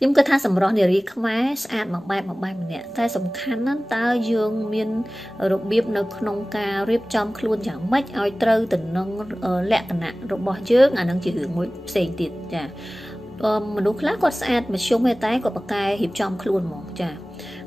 ខ្ញុំគិតថាសម្រស់នារីខ្មែរស្អាតមួយបែបមួយបែបម្នាក់តែសំខាន់ណាស់តើយើងមានរបៀបនៅក្នុងការរៀបចំខ្លួនយ៉ាងម៉េចឲ្យត្រូវទៅនឹងលក្ខណៈរបស់យើងអានឹងជារឿងមួយផ្សេងទៀតចាមនុស្សខ្លះគាត់ស្អាតមធ្យមទេតែគាត់ប្រកែរៀបចំខ្លួនហ្មងចា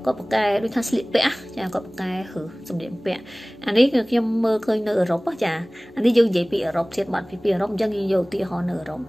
គាត់ប្រកែដូចថាស្លៀកពាក់ចាគាត់ប្រកែហឺសម្លៀកពាក់អានេះគឺខ្ញុំមើលឃើញនៅអឺរ៉ុបចាអានេះយើងនិយាយពីអឺរ៉ុបទៀតបាត់ពីពីអឺរ៉ុបអញ្ចឹងយើងយកឧទាហរណ៍នៅអឺរ៉ុប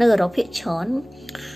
នៅអឺរ៉ុបភាគច្រើនអឺ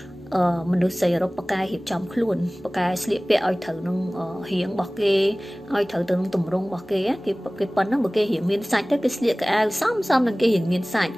មនុស្សស្រីអឺរ៉ុបបកែរៀបចំខ្លួនបកែស្លៀកពាក់ឲ្យត្រូវនឹងរៀងរបស់គេឲ្យត្រូវទៅនឹងទម្រង់របស់គេគេគេប៉ុណ្ណឹងបើគេរៀងមានសាច់ទៅគេស្លៀកកៅអៅសមសមនឹងគេរៀងមានសាច់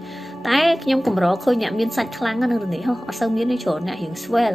តែខ្ញុំកម្រឃើញអ្នកមានសាច់ខ្លាំងនៅរនេះហ៎អត់សូវមានទេច្រើនអ្នករៀង swell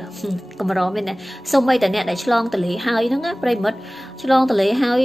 កម្រមានតែសូម្បីតែអ្នកដែលឆ្លងតលេហើយហ្នឹងប្រិមិត្តឆ្លងតលេហើយ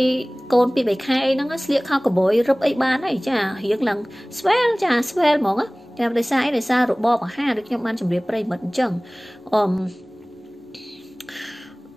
កូនពី3ខែអីហ្នឹងស្លៀកខោកបយរឹបអីបានហើយចារៀងឡើង swell ចា swell ហ្មង តែដោយសារអីដោយសាររបបអាហារដូចខ្ញុំបានជម្រាបប្រិមិត្តអញ្ចឹងអឺ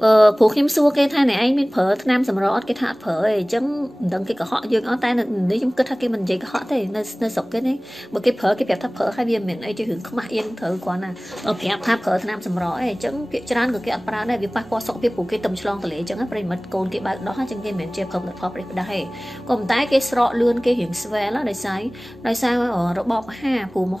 អឺព្រោះខ្ញុំសួរគេថាអ្នកឯងមានប្រើថ្នាំសម្រអត់គេថាអត់ប្រើទេអញ្ចឹងមិនដឹងគេកុហកយើងអត់តែនេះខ្ញុំគិតថាគេមិននិយាយកុហកទេនៅនៅស្រុកគេនេះបើគេប្រើគេប្រាប់ថាប្រើហើយវាមិនមែនអីជារឿងខ្មាស់អៀនត្រូវគ្រាន់ណាប្រាប់ថាប្រើថ្នាំសម្រអីអញ្ចឹងគេច្រើនក៏គេអត់ប្រើដែរវាប៉ះពាល់សុខភាពព្រោះគេទំឆ្លងទលេអញ្ចឹងប្រិមិត្តកូនគេបើកដោះអញ្ចឹងគេមិនមែនជាប្រើផលិតផលប្រេះផ្ដាស់ទេក៏ប៉ុន្តែគេស្រកលឿនគេរៀងស្វែលដោយសារដោយសាររបបអាហារព្រោះម្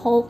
ហូប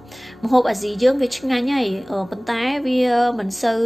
ម្ហូបអាស៊ីយើងវាឆ្ងាញ់ហើយប៉ុន្តែវាមិនសូវ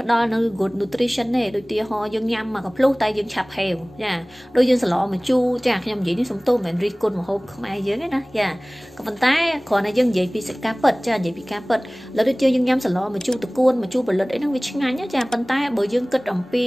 ផ្ដល់នៅ good nutrition ទេដូចទីហោយើងញ៉ាំមកកំភ្លុះតែយើងឆាប់ហេវចាដូចយើងសឡមកជូរចាខ្ញុំនិយាយនេះសំទោសមិនរិះគន់មហូបខ្មែរយើងទេណាចាក៏ប៉ុន្តែគ្រាន់តែយើងនិយាយពីសកាពិតចានិយាយពីការពិតឥឡូវដូចជាយើងញ៉ាំសឡមកជូរតកួនមកជូរផលិតអីហ្នឹងវាឆ្ងាញ់ចាប៉ុន្តែបើយើងគិតអំពី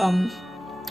អឺ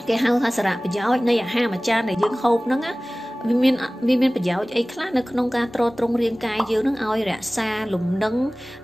គេហៅថាសារៈប្រយោជន៍នៃអាហារមួយចានដែលយើងហូបហ្នឹងណា វាមានវាមានប្រយោជន៍អីខ្លះនៅក្នុងការទ្រទ្រង់រាងកាយយើងនឹងឲ្យរក្សាលំនឹង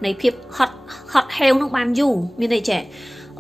នៃភាពហត់ហត់ហេវនឹងបានយូរមានន័យចេះ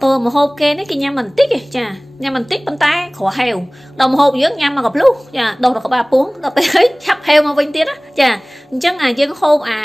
អឺមហូបគេនេះគេញ៉ាំបន្តិចទេចាញ៉ាំបន្តិចប៉ុន្តែក្រហេវដល់មហូបយើងញ៉ាំមកកភ្លុះចាដុសដល់ក្បាលពោះដល់ពេលហើយឆាប់ហេវមកវិញទៀតណាចាអញ្ចឹងអាយើងហូបអា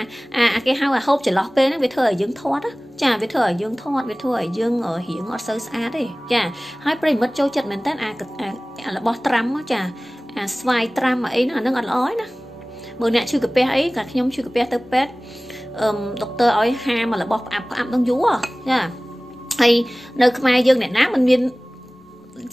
អាគេហៅអាហូបចន្លោះពេលហ្នឹងវាធ្វើឲ្យយើងធាត់ចាវាធ្វើឲ្យយើងធាត់វាធ្វើឲ្យយើងរៀងអត់សូវស្អាតទេចាហើយប្រិមិត្តចូលចិត្តមែនតើអារបស់ត្រាំចា អាស្វាយត្រាំអីហ្នឹងអាហ្នឹងអត់ល្អទេណាបើអ្នកឈឺកាពះអីក៏ខ្ញុំឈឺកាពះទៅពេទ្យអឺដុកទ័រឲ្យហាមរបស់ផ្អាប់ផ្អាប់ហ្នឹងយូរចាហើយនៅខ្មែរយើងអ្នកណាមិនមាន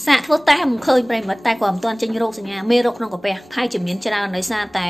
សាកធ្វើតេស្តមិនឃើញប្រិមិត្តតែក៏មិនទាន់ចេញរោគសញ្ញាមេរោគក្នុងកាពះហើយជំនាញច្រើនដោយសារតែ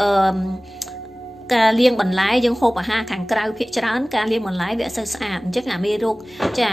អឺ ការលាងបន្លែយើងហូបអាហារខាងក្រៅភាគច្រើនការលាងបន្លែវាអត់សូវស្អាតអញ្ចឹងអាមេរោគចា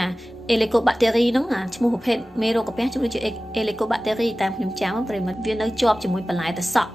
អេលីកូបាក់តេរីហ្នឹងឈ្មោះប្រភេទមេរោគកាពះជំនួសជាអេលីកូបាក់តេរីតាមខ្ញុំចាំប្រិមិត្តវានៅជាប់ជាមួយបន្លែតសក់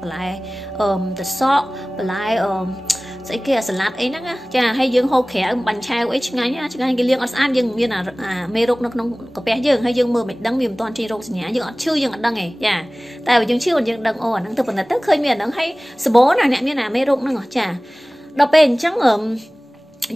បន្លែអឺតសក់បន្លែអឺ ស្អីគេអាសាឡាត់អីហ្នឹងចាហើយយើងហូបក្រៅបាញ់ឆាវអីឆ្ងាញ់ឆ្ងាញ់គេលាងអត់ស្អាតយើងមានអាមេរោគនៅក្នុងកាពះយើងហើយយើងមើលមិនដឹងវាមិនទាន់ចេញរោគសញ្ញាយើងអត់ឈឺយើងអត់ដឹងទេចាតែបើយើងឈឺយើងដឹងអូអាហ្នឹងទៅប៉ុណ្ណឹងទៅឃើញមានអាហ្នឹងហើយសបោណាអ្នកមានអាមេរោគហ្នឹងចាដល់ពេលអញ្ចឹង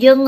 យើង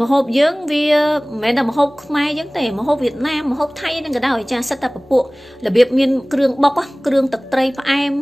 មហូបយើងវាមិនមែនតែមហូបខ្មែរយើងទេមហូបវៀតណាមមហូបថៃហ្នឹងក៏ដោយចាសិតតែពពួករបៀបមានគ្រឿងបុកគ្រឿងទឹកត្រីផ្អែម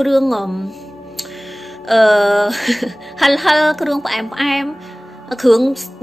គ្រឿង អឺហិលហិលគ្រឿងផ្អែមផ្អែមគ្រឿង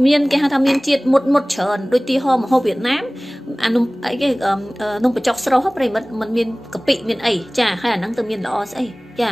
មានគេហៅថាមានជាតិមុតមុតច្រើនដូចទីហោមហូបវៀតណាមអានំអីគេនំបញ្ចុកស្រស់ប្រិមិត្តมันមានកពិមានអីចាហើយអាហ្នឹងទៅមានល្អស្អីចា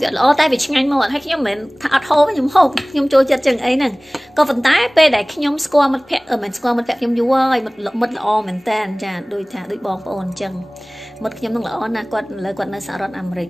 វាល្អតែវាឆ្ងាញ់មកហើយខ្ញុំមិនមែនថាអត់ហូបខ្ញុំហូបខ្ញុំចូលចិត្តចឹងអីហ្នឹងក៏ប៉ុន្តែពេលដែលខ្ញុំស្គាល់មិត្តភ័ក្តិមិនស្គាល់មិត្តភ័ក្តិខ្ញុំយូរហើយមិត្តមិត្តល្អមែនតើចាដូចថាដូចបងប្អូនអញ្ចឹងមិត្តខ្ញុំនឹងល្អណាស់គាត់ឥឡូវគាត់នៅសហរដ្ឋអាមេរិក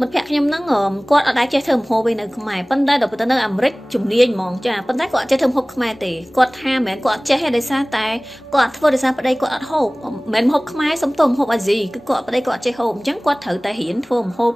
មិត្តភក្តិខ្ញុំហ្នឹងគាត់អត់ដែរចេះធ្វើម្ហូបឯនៅខ្មែរប៉ុន្តែដល់ទៅនៅអាមេរិកជំនាញហ្មងចាប៉ុន្តែគាត់អត់ចេះធ្វើម្ហូបខ្មែរទេគាត់ថាមិនមែនគាត់អត់ចេះទេដោយសារតែគាត់អត់ធ្វើដោយសារប្តីគាត់អត់ហូបមិនមែនម្ហូបខ្មែរសំទោម្ហូបអាស៊ីគឺគាត់ប្តីគាត់អត់ចេះហូបអញ្ចឹងគាត់ត្រូវតែរៀនធ្វើម្ហូប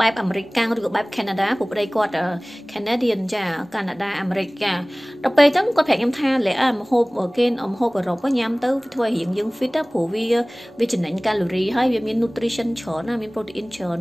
បែបអាមេរិកកាំងឬក៏បែបកាណាដាព្រោះប្តីគាត់ Canadian ចាកាណាដាអាមេរិកចាដល់ពេលអញ្ចឹងគាត់ប្រាប់ខ្ញុំថាលះម្ហូបគេម្ហូបអឺរ៉ុបញ៉ាំទៅធ្វើរៀងយើង fit ព្រោះវាវាចំណេញកាឡូរីហើយវាមាន nutrition ច្រើនណាមាន protein ច្រើន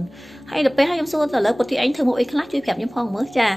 ហើយទៅពេលហើយខ្ញុំសួរទៅលើពុទ្ធិឯងធ្វើមុខអីខ្លះជួយប្រាប់ខ្ញុំផងមើលចា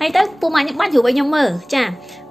ហើយទៅពូម៉ាក់ខ្ញុំបាញ់រូបឲ្យខ្ញុំមើលចា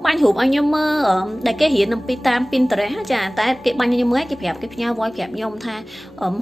បាញ់រូបឲ្យខ្ញុំមើលដែលគេរៀនអំពីតាម Pinterest ចាតែគេបាញ់ខ្ញុំមើលគេប្រាប់គេផ្ញើ voice ប្រាប់ខ្ញុំថា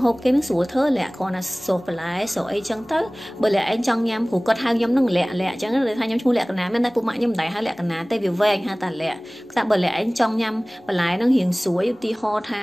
ហូបគេនឹងស្រួលធ្វើលាក់គ្រាន់តែសូសបន្លែសូសអីចឹងទៅបើលាក់ឯងចង់ញ៉ាំព្រោះគាត់ហៅខ្ញុំនឹងលាក់លាក់ចឹងឬថាខ្ញុំឈ្មោះលាក់កណាមែនតែពូម៉ាក់ខ្ញុំមិនដែរហៅលាក់កណាទេវាវែងហៅតែលាក់ថាបើលាក់ឯងចង់ញ៉ាំបន្លែនឹងរៀងស្រួលឧទាហរណ៍ថា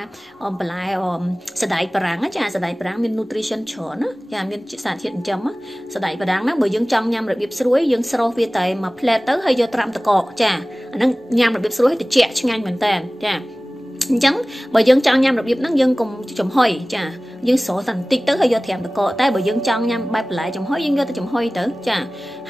បន្លែសណ្តែកបារាំងចាសណ្តែកបារាំងមាន nutrition ច្រើនណាចាមានសារធាតុចិញ្ចឹមសណ្តែកបដាំងហ្នឹងបើយើងចង់ញ៉ាំរបៀបស្រួយយើងស្រោះវាតែមួយផ្លែតទៅហើយយកត្រាំតកកចាអាហ្នឹងញ៉ាំរបៀបស្រួយត្រជាក់ឆ្ងាញ់មែនតើចាអញ្ចឹងបើយើងចង់ញ៉ាំរបៀបហ្នឹងយើងកុំចំហុយចាយើងស្រោតែបន្តិចទៅហើយយកត្រាំតកកតែបើយើងចង់ញ៉ាំបែបបន្លែចំហុយយើងយកទៅចំហុយទៅចា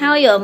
ហើយអឺ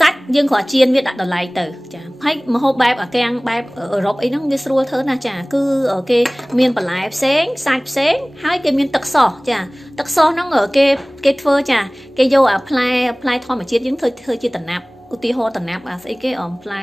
សាច់យើងគ្រាន់ជៀនវាដាក់ដល់ឡែកទៅចាហើយមហូបបែបអាកាំងបែបអឺរ៉ុបអីហ្នឹងវាស្រួលធ្វើណាស់ចាគឺគេមានបន្លែផ្សេងសាច់ផ្សេងហើយគេមានទឹកសោះចាទឹកសោះហ្នឹងគេគេធ្វើចាគេយកអាផ្លែផ្លែធម្មជាតិយើងធ្វើធ្វើជាតំណាប់ឧទាហរណ៍តំណាប់អាស្អីគេអមផ្លែ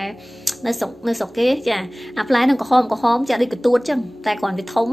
នៅស្រុកនៅស្រុកគេចាអាផ្លែហ្នឹងក្រហមក្រហមចាដូចកទួតចឹងតែគ្រាន់វាធំ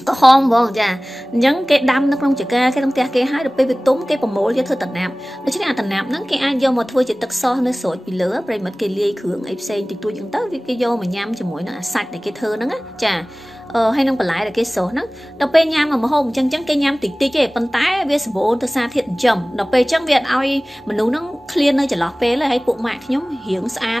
ក្រហមហ្មងចាអញ្ចឹងគេដាំនៅក្នុងចកាគេក្នុងផ្ទះគេហើយដល់ពេលវាទុំគេប្រមូលយកធ្វើតំណាប់ដូច្នេះអាតំណាប់ហ្នឹងគេអាចយកមកធ្វើជាទឹកសោះនៅស្រូចពីលើប្រិមិត្តគេលាយគ្រឿងអីផ្សេងតិចតួចអញ្ចឹងទៅគេយកមកញ៉ាំជាមួយនឹងអាសាច់ដែលគេធ្វើហ្នឹងចាអឺ ហើយនឹងបន្លែដែលគេសូសហ្នឹងដល់ពេលញ៉ាំមកហូបអញ្ចឹងអញ្ចឹងគេញ៉ាំតិចតិចទេប៉ុន្តែវាសម្បូរទៅសារធាតុចិញ្ចឹមដល់ពេលអញ្ចឹងវាអត់ឲ្យមនុស្សហ្នឹងឃ្លាននៅចន្លោះពេលហើយពួកម៉ាក់ខ្ញុំរៀងស្អាត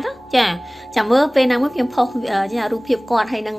ចាចាំមើលពេលណាមួយខ្ញុំផុសចារូបភាពគាត់ហើយនឹង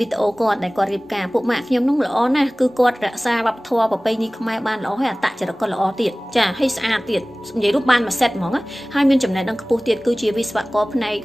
វីដេអូគាត់ដែលគាត់រៀបការពួកម៉ាក់ខ្ញុំហ្នឹងល្អណាស់គឺគាត់រក្សាវប្បធម៌ប្រពៃណីខ្មែរបានល្អហើយអត្តចរិតគាត់ល្អទៀតចាហើយស្អាតទៀតនិយាយរូបបានមួយសេតហ្មងហើយមានចំណេះដឹងខ្ពស់ទៀតគឺជាវិស្វករផ្នែក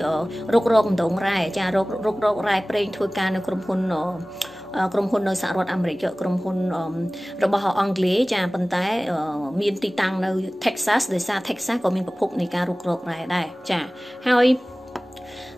រោគរោគម្ដងរ៉ែចារោគរោគរោគរ៉ែប្រេងធ្វើការនៅក្រុមហ៊ុនក្រុមហ៊ុននៅសហរដ្ឋអាមេរិកក្រុមហ៊ុនរបស់អង់គ្លេសចាប៉ុន្តែមានទីតាំងនៅ Texas ដោយសារ Texas ក៏មានប្រភពនៃការរុករករ៉ែដែរចាហើយ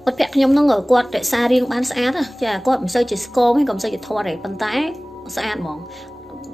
គាត់ពាក់ខ្ញុំនឹងគាត់រក្សារាងបានស្អាតចាគាត់មិនសូវជាស្គមទេក៏មិនសូវជាធាត់ទេប៉ុន្តែស្អាតហ្មង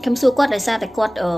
ខ្ញុំសួរគាត់ដោយសារតែគាត់អឺ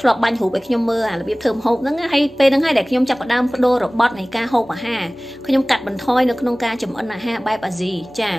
ធ្លាប់បាញ់រូបឲ្យខ្ញុំមើលអារបៀបធ្វើម្ហូបហ្នឹងហើយពេលហ្នឹងហើយដែលខ្ញុំចាប់ផ្ដើមបដូររបត់នៃការហូបអាហារខ្ញុំកាត់បន្ថយនៅក្នុងការចម្អិនអាហារបែបអាស៊ីចា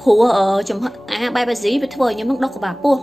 ព្រោះចំអាហារបែបអាស៊ីវាធ្វើឲ្យខ្ញុំនឹងដុសក្បាលពោះ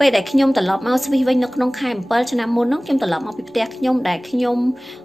ពេលដែលខ្ញុំត្រឡប់មកស្វីសវិញនៅក្នុងខែ7ឆ្នាំមុនហ្នឹងខ្ញុំត្រឡប់មកពីផ្ទះខ្ញុំដែលខ្ញុំ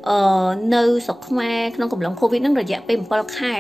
អឺនៅស្រុកខ្មែរក្នុងកំឡុងកូវីដហ្នឹងរយៈពេល7ខែ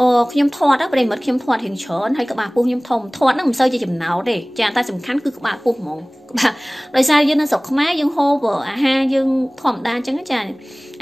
អូខ្ញុំធាត់ប្រិមិត្តខ្ញុំធាត់រៀងច្រើនហើយក្បាលពោះខ្ញុំធំធាត់ហ្នឹងមិនសូវជាចំណោទទេចាតែសំខាន់គឺក្បាលពោះហ្មង បាទដោយសារយើងនៅស្រុកខ្មែរយើងហូបអាហារយើងធម្មតាអញ្ចឹងចា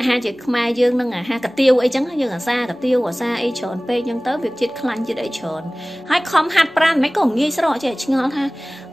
អាហារជាខ្មែរយើងនឹងអាហារកាទៀវអីចឹងយើងអាសាកាទៀវអាសាអីច្រើនពេកចឹងទៅវាជាតិខ្លាញ់ជាតិអីច្រើនហើយខំហាត់ប្រាណមិនក៏ងាយស្រកចេះឆ្ងល់ថា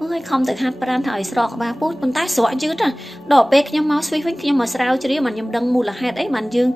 អើយខំទៅហាត់ប្រាណថាឲ្យស្រកក្បាលពោះប៉ុន្តែស្រកយឺតដល់ពេលខ្ញុំមកស្វីសវិញខ្ញុំមកស្រាវជ្រាវមិនខ្ញុំដឹងមូលហេតុអីបានយើង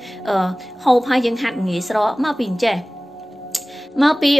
ហូបហើយយើងហាត់ងាយស្រកមកពីអញ្ចេះមកពី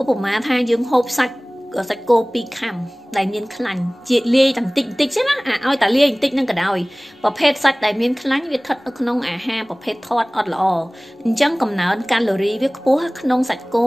ឧបមាថាយើងហូបសាច់ សាច់គោ2ខាំដែលមានខ្លាញ់ជាលាយតែបន្តិចបន្តិចទេណាអាឲ្យតែលាយបន្តិចនឹងក៏ដោយប្រភេទសាច់ដែលមានខ្លាញ់វាស្ថិតនៅក្នុងអាហារប្រភេទថតអត់ល្អអញ្ចឹងកំណើនកាឡូរីវាខ្ពស់ក្នុងសាច់គោ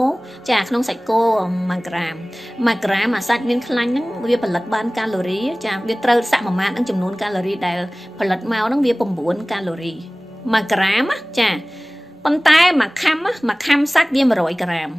ចាក្នុងសាច់គោ1ក្រាម1ក្រាមអាសាច់មានខ្លាញ់ហ្នឹងវាផលិតបានកាឡូរីចាវាត្រូវសមាមាត្រនឹងចំនួនកាឡូរីដែលផលិតមកហ្នឹងវា9កាឡូរី1ក្រាមចាប៉ុន្តែមួយខាំមួយខាំសាច់វា100ក្រាម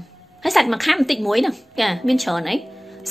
ហើយសាច់មួយខាំបន្តិចមួយហ្នឹងចាមានច្រើនអី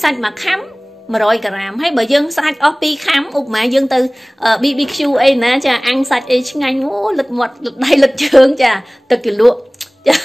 សាច់មួយខាំ100ក្រាមហើយបើយើងសាច់អស់2ខាំឧបមាយើងទៅ BBQ អីណាចាអាំងសាច់អីឆ្ងាញ់អូលឹកមាត់លឹកដៃលឹកជើងចាទឹកជលក់ចា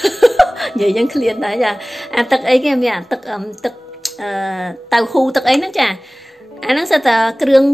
និយាយយើងឃ្លានដែរចាអាទឹកអីគេមានអាទឹកទឹកអឺតៅហ៊ូទឹកអីហ្នឹងចាអាហ្នឹងសិតតែគ្រឿង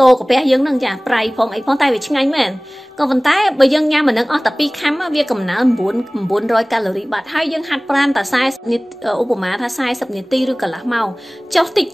កោកាពះយើងហ្នឹងចាប្រៃផងអីផងតែវាឆ្ងាញ់មែនក៏ប៉ុន្តែបើយើងញ៉ាំអានឹងអស់តែ2ខាំវាកំណើ9 900កាឡូរីបាត់ហើយយើងហាត់ប្រាណតែ40នាទីឧបមាថា40នាទីឬកន្លះម៉ោងចុះតិច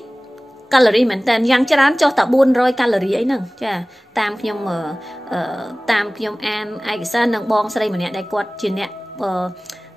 កាឡូរីមែនតើយ៉ាងច្រើនចុះតែ400កាឡូរីអីហ្នឹងចាតាមខ្ញុំតាមខ្ញុំអានឯកសារនឹងបងស្រីម្នាក់ដែលគាត់ជាអ្នក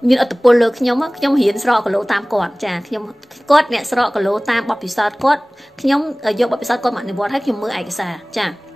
មានអត្តពលលើខ្ញុំខ្ញុំរៀនស្រកគីឡូតាមគាត់ចាខ្ញុំគាត់អ្នកស្រកគីឡូតាមបទពិសោធន៍គាត់ខ្ញុំយកបទពិសោធន៍គាត់មកអនុវត្តឲ្យខ្ញុំមើលឯកសារចា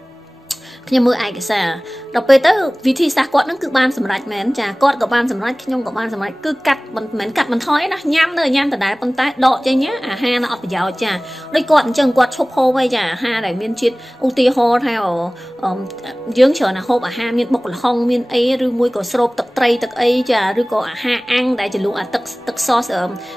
ខ្ញុំមើលឯកសារដល់ពេលទៅវិធីសាស្ត្រគាត់នឹងគឺបានសម្រេចមែនចាគាត់ក៏បានសម្រេចខ្ញុំក៏បានសម្រេចគឺកាត់មិនមែនកាត់បន្ថយណាញ៉ាំនៅញ៉ាំដដែលប៉ុន្តែដកចេញអាហារនៅអត់ប្រយោជន៍ចាដូចគាត់អញ្ចឹងគាត់ឈប់ហូបអីចាអាហារដែលមានជាតិឧទាហរណ៍ថាយើងច្រើនណាហូបអាហារមានបុកល្ហុងមានអីឬមួយក៏ស្រូបទឹកត្រីទឹកអីចាឬក៏អាហារអាំងដែលចលក់អាទឹកទឹកសស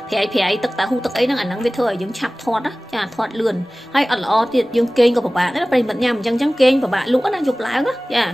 ប្រៃប្រៃទឹកតាហ៊ូទឹកអីហ្នឹងអាហ្នឹងវាធ្វើឲ្យយើងឆាប់ធាត់ចាធាត់លឿនហើយអត់ល្អទៀតយើងគេងក៏ពិបាកដែរប្រិមិត្តញ៉ាំអញ្ចឹងអញ្ចឹងគេងពិបាកលក់ណាយប់ឡើងចា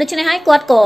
ដូច្នេះហើយគាត់ក៏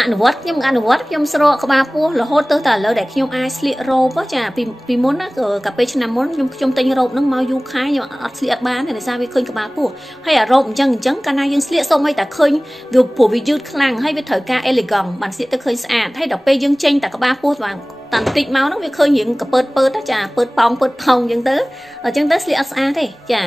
អនុវត្តខ្ញុំអនុវត្តខ្ញុំស្រកក្បាលពោះរហូតទៅតែឥឡូវដែលខ្ញុំអាចស្លៀករ៉ូបចាពីពីមុនណាកាពេលឆ្នាំមុនខ្ញុំខ្ញុំទិញរ៉ូបហ្នឹងមកយូរខែខ្ញុំអត់ស្លៀកអត់បានទេដោយសារវាឃើញក្បាលពោះហើយអារ៉ូបអញ្ចឹងអញ្ចឹងកាលណាយើងស្លៀកសូម្បីតែឃើញវាព្រោះវាយឺតខ្លាំងហើយវាត្រូវការ elegant បានស្លៀកទៅឃើញស្អាតហើយដល់ពេលយើងចេញតែក្បាលពោះបានតាន់តិចមកហ្នឹងវាឃើញរៀងកពើតពើតចាពើតប៉ោងពើតផោងអញ្ចឹងទៅអញ្ចឹងទៅស្លៀកអត់ស្អាតទេចា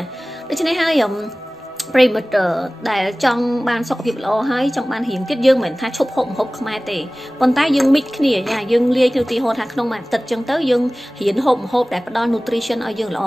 ដូច្នេះហើយ ប្រិមិត្តដែលចង់បានសុខភាពល្អហើយចង់បានរៀងទៀតយើងមិនថាឈប់ហូបម្ហូបខ្មែរទេប៉ុន្តែយើងមិចគ្នាយ៉ាយើងលាយទៅទីហោថាក្នុងមួយអាទិត្យចឹងទៅយើងរៀនហូបម្ហូបដែលផ្ដល់ nutrition ឲ្យយើងល្អ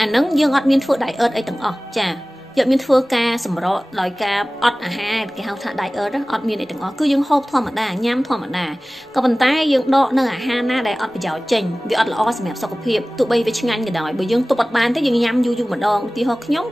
អាហ្នឹងយើងអត់មានធ្វើ diet អីទាំងអស់ចា យកមានធ្វើការសម្រកដោយការអត់អាហារគេហៅថា diet អត់មានអីទាំងអស់គឺយើងហូបធម្មតាញ៉ាំធម្មតាក៏ប៉ុន្តែយើងដកនៅអាហារណាដែលអត់ប្រយោជន៍ចេញវាអត់ល្អសម្រាប់សុខភាពទោះបីវាឆ្ងាញ់ក៏ដោយបើយើងទប់អត់បានទេយើងញ៉ាំយូរយូរម្ដងឧទាហរណ៍ខ្ញុំ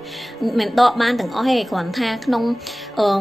មិនដកបានទាំងអស់ទេគ្រាន់ថាក្នុង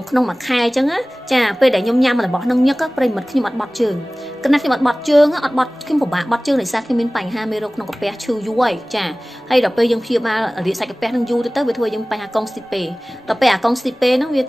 ក្នុងមួយខែអញ្ចឹងចាពេលដែលខ្ញុំញ៉ាំរបស់នឹងញឹកប្រិមិត្តខ្ញុំអត់បត់ជើងគណៈខ្ញុំអត់បត់ជើងអត់បត់ខ្ញុំពិបាកបត់ជើងដោយសារខ្ញុំមានបញ្ហាមេរោគក្នុងកាពះឈឺយូរហើយចាហើយដល់ពេលយើងព្យាបាលរាគសាច់កាពះនឹងយូរទៅទៅវាធ្វើឲ្យយើងបញ្ហាកុងស្ទីពេដល់ពេលអាកុងស្ទីពេហ្នឹងវា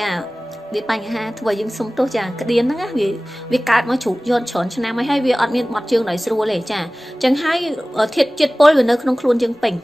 ចាវាបញ្ហាធ្វើឲ្យយើងសុំទោសចាក្តៀនហ្នឹងវាវាកើតមកជ្រូកយន់ច្រើនឆ្នាំហើយហើយវាអត់មានបត់ជើងដោយស្រួលទេចាអញ្ចឹងហើយធាតជាតិពុលវានៅក្នុងខ្លួនយើងពេញ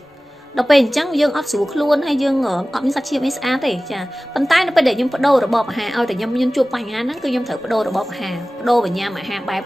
ដល់ពេលអញ្ចឹងយើងអត់ស្រួលខ្លួនហើយយើងអត់មានសាច់ឈាមអីស្អាតទេចាប៉ុន្តែនៅពេលដែលខ្ញុំបដូររបបអាហារឲ្យតែខ្ញុំខ្ញុំជួបបញ្ហាហ្នឹងគឺខ្ញុំត្រូវបដូររបបអាហារបដូរបញ្ញាអាហារបែប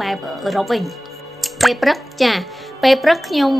បែបអឺរ៉ុបវិញពេលព្រឹកចាពេលព្រឹកខ្ញុំ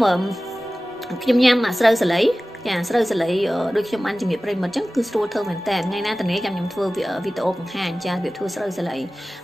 ខ្ញុំញ៉ាំអាស្រូវសាលី ចាស្រូវសាលីដូចខ្ញុំបានជំរាបប្រិមិត្តអញ្ចឹងគឺស្រួលធ្វើមែនតើថ្ងៃណាតនេះចាំខ្ញុំធ្វើវីដេអូបង្ហាញចាវាធ្វើស្រូវសាលី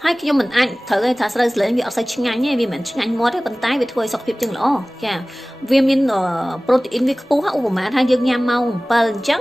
ហើយខ្ញុំមិនអាចត្រូវឲ្យថាស្រូវសាលីវាអត់សូវឆ្ងាញ់ទេវាមិនឆ្ងាញ់មាត់ទេប៉ុន្តែវាធ្វើឲ្យសុខភាពជឹងល្អចាវាមានប្រូតេអ៊ីនវាខ្ពស់ឧបមាថាយើងញ៉ាំម៉ោង7អញ្ចឹង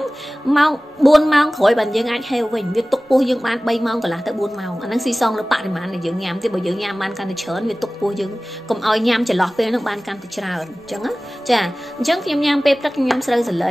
ម៉ោង4ម៉ោងក្រោយបានយើងអាចហេវវិញវាទុកពោះយើងបាន3ម៉ោងកន្លះទៅ4ម៉ោងអាហ្នឹងស៊ីសងលើបរិមាណដែលយើងញ៉ាំទៀតបើយើងញ៉ាំបានកាន់តែច្រើនវាទុកពោះយើងកុំឲ្យញ៉ាំចន្លោះពេលហ្នឹងបានកាន់តែច្រើនអញ្ចឹងចាអញ្ចឹងខ្ញុំញ៉ាំពេលព្រឹកខ្ញុំញ៉ាំស្រូវសាលី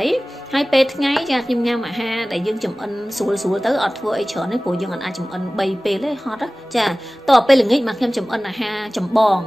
ហើយពេលថ្ងៃចាខ្ញុំញ៉ាំអាហារដែលយើងចំអិនស្រួលស្រួលទៅអត់ធ្វើអីច្រើនទេព្រោះយើងអាចចំអិន3ពេលទេហត់ចាតើពេលល្ងាចមកខ្ញុំចំអិនអាហារចម្បង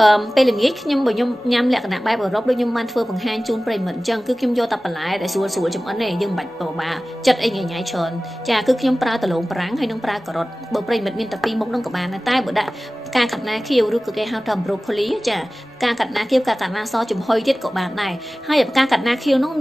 អឺពេលល្ងាចខ្ញុំបើខ្ញុំញ៉ាំលក្ខណៈបែបអឺរ៉ុបដូចខ្ញុំបានធ្វើបង្ហាញជូនប្រិមិត្តអញ្ចឹងគឺខ្ញុំយកតែបន្លែដែលស្រួលស្រួលចំអិនទេយើងមិនបាច់បបាចិត្តអីញ៉ៃញ៉ៃច្រើនចាគឺខ្ញុំប្រើដលងប្រាំងហើយនឹងប្រើការ៉ុតបើប្រិមិត្តមានតែពីរមុខនឹងក៏បានដែរតែបើដាក់ផ្កាកាត់ណាខៀវឬក៏គេហៅថា broccoli ចាផ្កាកាត់ណាខៀវផ្កាកាត់ណាសចំហុយទៀតក៏បានដែរហើយផ្កាកាត់ណាខៀវនោះ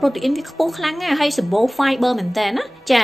ប្រូតេអ៊ីនវាខ្ពស់ខ្លាំងណាស់ហើយសម្បូរ fiber មែនតើណាចា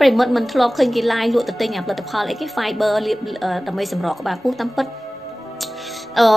ប្រិមិត្តមិនធ្លាប់ឃើញគេ live លក់ទៅទិញផលិតផលអីគេ fiber លាបដើម្បីសម្រកក្បាលពោះតាមពិតអឺ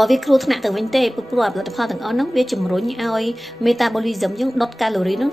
វាគ្រោះថ្នាក់ទៅវិញទេព្រោះផលិតផលទាំងអស់ហ្នឹងវាជំរុញឲ្យ metabolism យើងដុតកាឡូរីហ្នឹង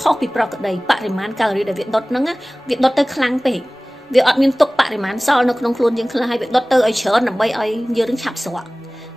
ខុសពីប្រកដីបរិមាណកាឡូរីដែលវាដុតហ្នឹងវាដុតទៅខ្លាំងពេកវាអត់មានទុកបរិមាណសល់នៅក្នុងខ្លួនយើងខ្លះហើយវាដុតទៅឲ្យច្រើនដើម្បីឲ្យយើងឆាប់ស្រក់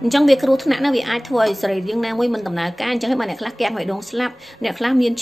អញ្ចឹងវាគ្រោះថ្នាក់ណាវាអាចធ្វើឲ្យសរីរាង្គណាមួយមិនដំណើរការអញ្ចឹងហើយបើអ្នកខ្លះកាំងបេះដូងស្លាប់អ្នកខ្លះមាន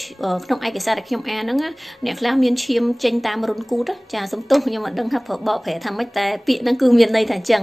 ក្នុងឯកសារដែលខ្ញុំអានហ្នឹងអ្នកខ្លះមានឈាមចេញតាមរុនគូតចាសំទោសខ្ញុំអត់ដឹងថាប្រើបកប្រែថាម៉េចតែពាក្យហ្នឹងគឺមានន័យថាអញ្ចឹង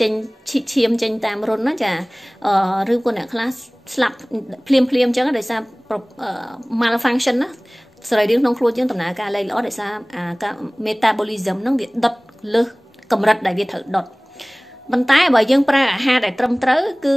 ចេញឈាមចេញតាមរុនណាចាឬក៏អ្នកខ្លះស្លាប់ភ្លាមភ្លាមអញ្ចឹងដោយសារ malfunction ណាសរីរាង្គក្នុងខ្លួនយើងដំណើរការលែងល្អដោយសារការ metabolism ហ្នឹងវាដុតលើសកម្រិតដែលវាត្រូវដុត ប៉ុន្តែបើយើងប្រើអាហារដែលត្រឹមត្រូវគឺ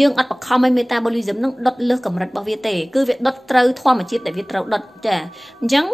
យើងអត់បង្ខំឲ្យ metabolism នឹងដុតលើសកម្រិតរបស់វាទេគឺវាដុតត្រូវធម្មជាតិដែលវាត្រូវដុតចាអញ្ចឹង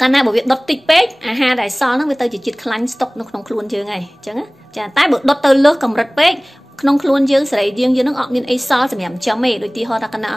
កាលណាបើវាដុតតិចពេកអាហារដែលសល់ហ្នឹងវាទៅជាជាតិខ្លាញ់ស្តុកនៅក្នុងខ្លួនយើងហើយអញ្ចឹងចាតែបើដុតទៅលើសកម្រិតពេកក្នុងខ្លួនយើងសេរីយើងយើងនឹងអត់មានអីសល់សម្រាប់ចិញ្ចឹមទេដូចទីហោថាកណា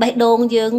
បេះដូងយើង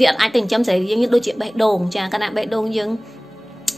វាអត់អាចទៅចិញ្ចឹមសេរីយើងដូចជាបេះដូងចាកណាបេះដូងយើង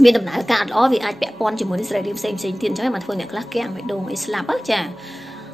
មានដំណើរការអត់ល្អវាអាចពាក់ព័ន្ធជាមួយនឹងសរីរាង្គផ្សេងផ្សេងទៀតអញ្ចឹងមកធ្វើអ្នកខ្លះគាំងបេះដូងអីស្លាប់ចា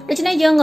ដូច្នេះយើង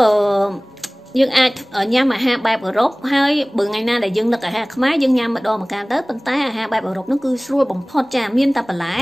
យើងអាចញ៉ាំអាហារបែបអឺរ៉ុបហើយបើថ្ងៃណាដែលយើងនឹកអាហារខ្មែរយើងញ៉ាំម្ដងម្កាលទៅប៉ុន្តែអាហារបែបអឺរ៉ុបនោះគឺស្រួលបំផុតចាមានតែបន្លែ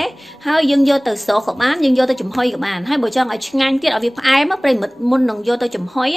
ហើយយើងយកទៅស្រោក៏បានយើងយកទៅចំហុយក៏បានហើយបើចង់ឲ្យឆ្ងាញ់ទៀតឲ្យវាផ្អែមប្រិមិត្តមុននឹងយកទៅចំហុយ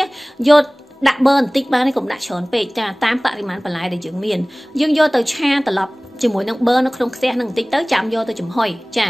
យកដាក់បឺបន្តិចបានទេកុំដាក់ច្រើនពេកចាតាមបរិមាណបន្លែដែលយើងមានយើងយកទៅឆាត្រឡប់ ជាមួយនឹងបឺនៅក្នុងខ្ទះនឹងបន្តិចទៅចាំយកទៅចំហុយចា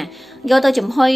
យកទៅចំហុយ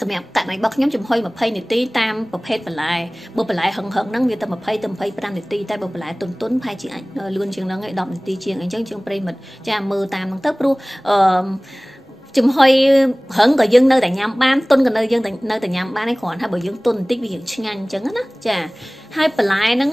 សម្រាប់ករណីរបស់ខ្ញុំចំហុយ20នាទីតាមប្រភេទបន្លែបើបន្លែហឹងហឹងហ្នឹងវាទៅ20ទៅ25នាទីតែបើបន្លែទុនទុនប្រហែលជាអាចលឿនជាងហ្នឹងឯ10នាទីជាងអីចឹងជាងប្រិមិត្តចាមើលតាមហ្នឹងទៅព្រោះអឺចំហុយរឹងក៏យើងនៅតែញ៉ាំបានទុនក៏នៅយើងនៅតែញ៉ាំបានឯគ្រាន់តែបើយើងទុនបន្តិចវាយើងឆ្ងាញ់អញ្ចឹងណាចាហើយបន្លែហ្នឹង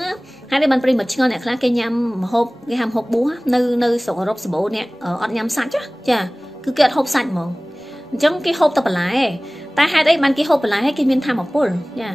ហើយបានប្រិមិត្តឆ្ងល់អ្នកខ្លះគេញ៉ាំម្ហូបគេហាមហូបបួសនៅនៅស្រុកអឺរ៉ុបសម្បូរអ្នកអត់ញ៉ាំសាច់ចាគឺគេអត់ហូបសាច់ហ្មងអញ្ចឹងគេហូបតែបន្លែតែហេតុអីបានគេហូបបន្លែគេមានធម៌ពលចា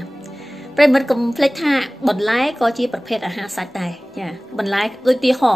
ប្រិមិត្តកុំភ្លេចថាបន្លែក៏ជាប្រភេទអាហារសាច់ដែរចាបន្លែដូចទីហោ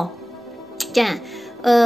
ចាអឺ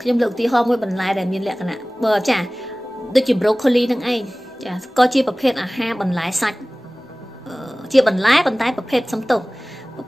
ខ្ញុំលើកឧទាហរណ៍មួយបន្លែដែលមានលក្ខណៈបើចាដូចជា broccoli នឹងឯងចាក៏ជាប្រភេទអាហារបន្លែសាច់ ជាបន្លែប៉ុន្តែប្រភេទសំទុះ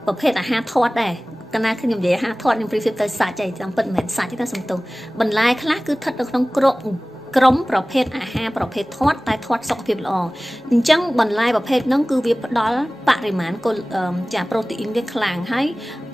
ប្រភេទអាហារធាត់ដែរកណាខ្ញុំនិយាយហាធាត់ខ្ញុំព្រីហ្វីបទៅសាច់ហើយតាមពិតមិនមែនសាច់ទេណាសំទោសបន្លែខ្លះគឺស្ថិតនៅក្នុងក្រប ក្រុមប្រភេទអាហារប្រភេទធាត់តែធាត់សុខភាពល្អអញ្ចឹងបន្លែប្រភេទហ្នឹងគឺវាផ្ដល់បរិមាណកូចាប្រូតេអ៊ីនវាខ្លាំងហើយ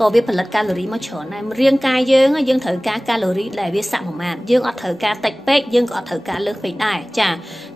ក៏វាផលិតកាឡូរីមកច្រើនដែររាងកាយយើងយើងត្រូវការកាឡូរីដែលវាសមាមាត្រយើងអត់ត្រូវការតិចពេកយើងក៏អត់ត្រូវការលើសពេកដែរចា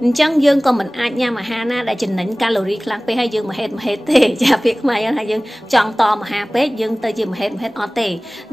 អញ្ចឹងយើងក៏មិនអាចញ៉ាំអាហារណាដែលចំណេញកាឡូរីខ្លាំងពេកហើយយើងមហេតុមហេតុទេចាពាក្យខ្មែរថាយើងចង់តមហាពេកយើងទៅជាមហេតុមហេតុអត់ទេ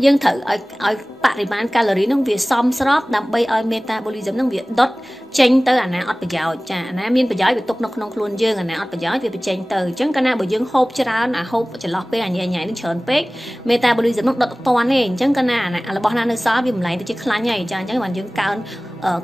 យើងត្រូវឲ្យឲ្យបរិមាណកាឡូរីហ្នឹងវាសមស្របដើម្បីឲ្យ metabolism ហ្នឹងវាដុតចេញទៅអាណាអត់ប្រយោជន៍ចាអាណាមានប្រយោជន៍វាទុកនៅក្នុងខ្លួនយើងអាណាអត់ប្រយោជន៍វាបញ្ចេញទៅអញ្ចឹងកាលណាបើយើងហូបច្រើនអាហូបចន្លោះពេលអាញ៉ៃញ៉ៃនឹងច្រើនពេក metabolism នោះដុតអត់តាន់ទេអញ្ចឹងកាលណាអារបស់ណានៅសល់វាម្លែងទៅជាខ្លាញ់ហើយចាអញ្ចឹងបានយើងកើន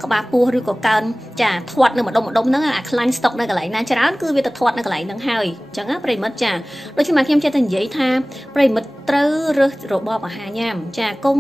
ក្បាលពោះឬក៏កើនចាធាត់នៅម្ដុំម្ដុំហ្នឹងអាខ្លាញ់ស្តុកនៅកន្លែងណាច្រើនគឺវាទៅធាត់នៅកន្លែងហ្នឹងហើយអញ្ចឹងណាប្រិមិត្តចាដូចខ្ញុំខ្ញុំចេះតែនិយាយថាប្រិមិត្តត្រូវរើសរបបអាហារញ៉ាំចាកុំ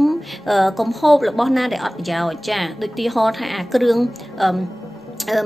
កុំហូបរបស់ណាដែលអត់ប្រយោជន៍ចាដូចទីហោថាអាគ្រឿង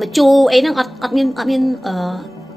ម្ជូរអីហ្នឹងអត់អត់មានអត់មានអឺ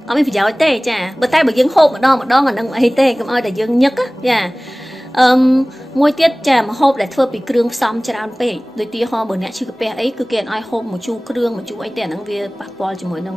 អត់មានប្រយោជន៍ទេចាបើតែបើយើងហូបម្ដងម្ដងអានឹងអីទេកុំឲ្យតែយើងញឹកចាអឺ មួយទៀតចាម្ហូបដែលធ្វើពីគ្រឿងផ្សំច្រើនពេកដូចទីហោបើអ្នកឈឺកាពះអីគឺគេឲ្យហូបមួយជូរគ្រឿងមួយជូរអីទេអាហ្នឹងវាប៉ះពាល់ជាមួយនឹង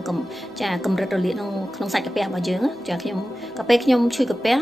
ចាកម្រិតរលាកក្នុងក្នុងសាច់កាពះរបស់យើងចាខ្ញុំកាពេលខ្ញុំឈឺកាពះ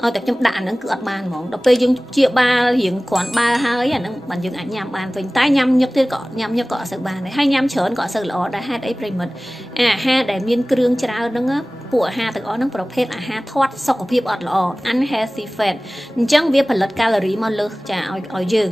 ឲ្យតែខ្ញុំដាក់អាហ្នឹងគឺអត់បានហ្មងដល់ពេលយើងជាបាលរៀងគ្រាន់បើហើយអាហ្នឹងបានយើងអាចញ៉ាំបានវិញតែញ៉ាំញឹកទៀតក៏ញ៉ាំញឹកក៏អត់សូវបានដែរហើយញ៉ាំច្រើនក៏អត់សូវល្អដែរហេតុអីប្រិមិត្តអាហារដែលមានគ្រឿងច្រើនហ្នឹងពួកអាហារទាំងអស់ហ្នឹងប្រភេទអាហារធាត់សុខភាពអត់ល្អ unhealthy fat អញ្ចឹងវាផលិតកាឡូរីមកលើសចាឲ្យឲ្យយើង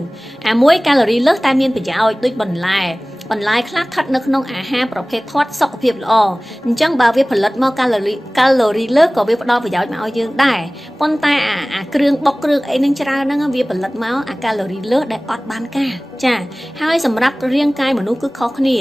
អាមួយកាឡូរីលើសតែមានប្រយោជន៍ដូចបន្លែបន្លែខ្លះស្ថិតនៅក្នុងអាហារប្រភេទធាត់សុខភាពល្អអញ្ចឹងបើវាផលិតមកកាឡូរីកាឡូរីលើសក៏វាផ្ដល់ប្រយោជន៍មកឲ្យយើងដែរប៉ុន្តែអាអាគ្រឿងបុកគ្រឿងអីនឹងច្រើនហ្នឹងវាផលិតមកអាកាឡូរីលើសដែលអត់បានការចាហើយសម្រាប់រាងកាយមនុស្សគឺខុសគ្នា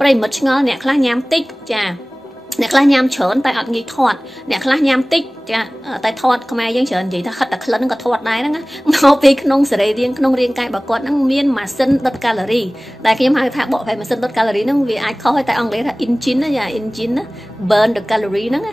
ប្រិមិត្តឆ្ងល់អ្នកខ្លះញ៉ាំតិចចា អ្នកខ្លះញ៉ាំច្រើនតែអត់ងាយធាត់អ្នកខ្លះញ៉ាំតិចចាតែធាត់ខ្មែរយើងច្រើននិយាយថាហិតតែក្លិនក៏ធាត់ដែរហ្នឹងមកពីក្នុងសរីរាង្គក្នុងរាងកាយរបស់គាត់ហ្នឹងមានម៉ាស៊ីនដុតកាឡូរីដែលខ្ញុំហៅថាបកប្រែម៉ាស៊ីនដុតកាឡូរីហ្នឹងវាអាចខុសតែអង់គ្លេសថា engine ណាចា engine ណា burn the calorie ហ្នឹង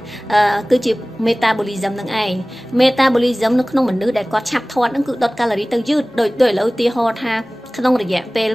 គឺជា metabolism ហ្នឹងឯង metabolism នៅក្នុងមនុស្សដែលគាត់ឆាប់ធាត់ហ្នឹងគឺដុតកាឡូរីទៅយឺតដូចដូចឥឡូវឧទាហរណ៍ថាក្នុងរយៈពេល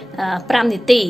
5នាទី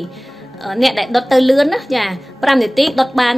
អ្នកដែលដុតទៅលឿនណាចា5នាទីដុតបាន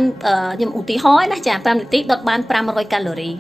ខ្ញុំឧទាហរណ៍ណាចា5នាទីដុតបាន500កាឡូរី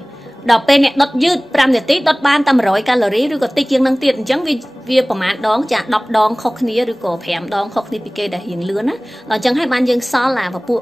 ដល់ពេលអ្នកដុតយឺត5នាទីដុតបានតែ100កាឡូរីឬក៏តិចជាងនឹងទៀតអញ្ចឹងវាវាប្រហែលដងចា10ដងខុសគ្នាឬក៏5ដងខុសគ្នាពីគេដែលរៀងលឿនណាដល់អញ្ចឹងហើយបានយើងសល់អាពពួក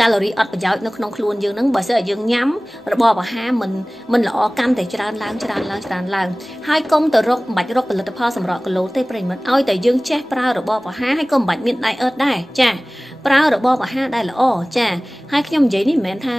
កាឡូរីអត់ប្រយោជន៍នៅក្នុងខ្លួនយើងហ្នឹងបើសិនឲ្យយើងញ៉ាំរបបអាហារមិនមិនល្អកាន់តែច្រើនឡើងច្រើនឡើងច្រើនឡើងហើយកុំទៅរកមិនបាច់រកផលិតផលសម្រក់គីឡូទេប្រិមិត្តឲ្យតែយើងចេះប្រើរបបអាហារហើយក៏មិនបាច់មានដៃអឺតដែរចាប្រើរបបអាហារដែលល្អចាហើយខ្ញុំនិយាយនេះមិនមែនថា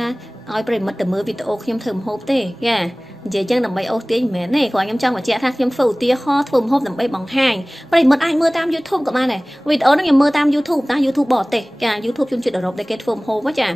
ឲ្យប្រិមិត្តទៅមើលវីដេអូខ្ញុំធ្វើម្ហូបទេយ៉ានិយាយចឹងដើម្បីអូសទាញមិនមែនទេគ្រាន់ខ្ញុំចង់បញ្ជាក់ថាខ្ញុំធ្វើឧទាហរណ៍ធ្វើម្ហូបដើម្បីបង្ហាញប្រិមិត្តអាចមើលតាម YouTube ក៏បានដែរវីដេអូហ្នឹងខ្ញុំមើលតាម YouTube តា YouTube បរទេសចា YouTube ជនជាតិអឺរ៉ុបដែលគេធ្វើម្ហូបចា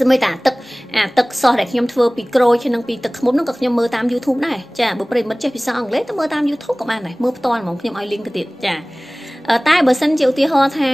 សម្រាប់តាទឹកអាទឹកសោះដែលខ្ញុំធ្វើពីក្រូចនិងពីទឹកខ្មុំនោះក៏ខ្ញុំមើលតាម YouTube ដែរចាបើប្រិមិត្តចេះភាសាអង់គ្លេសទៅមើលតាម YouTube ក៏បានដែរមើលផ្ទាល់ហ្មងខ្ញុំឲ្យ link ទៅទៀតចាតែបើសិនជាឧទាហរណ៍ថា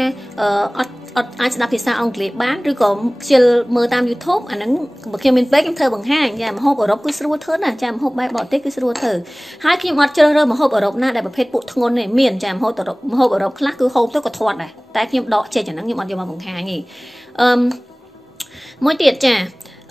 អត់ អត់អាចស្ដាប់ភាសាអង់គ្លេសបានឬក៏ខ្ជិលមើលតាម YouTube អាហ្នឹងបើខ្ញុំមានពេកខ្ញុំធ្វើបង្ហាញចាម្ហូបអឺរ៉ុបគឺស្រួលធ្វើណាចាម្ហូបបែបបរទេសគឺស្រួលធ្វើហើយខ្ញុំអត់ជ្រើសរើសម្ហូបអឺរ៉ុបណាដែលប្រភេទពួកធ្ងន់ទេមានចាម្ហូបអឺរ៉ុបម្ហូបអឺរ៉ុបខ្លះគឺហូបទៅក៏ធាត់ដែរតែខ្ញុំដកចេញអាហ្នឹងខ្ញុំអត់យកមកបង្ហាញទេអឺមួយទៀតចា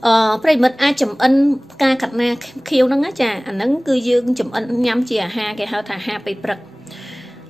អឺប្រិមិត្តអាចចំអិនផ្កាកាត់ណាខៀវហ្នឹងចាអាហ្នឹងគឺយើងចំអិនញ៉ាំជាអាហារគេហៅថាអាហារពេលព្រឹក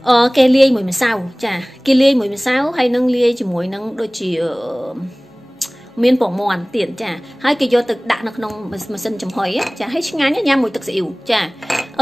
អឺគេលាយមួយម្សៅចាគេលាយមួយម្សៅហើយនឹងលាយជាមួយនឹងដូចជាមានពងមាន់ទៀតចាហើយគេយកទៅដាក់នៅក្នុងម៉ាស៊ីនចំហុយចាហើយឆ្ងាញ់ញ៉ាំមួយទឹកស៊ីអ៊ីវចា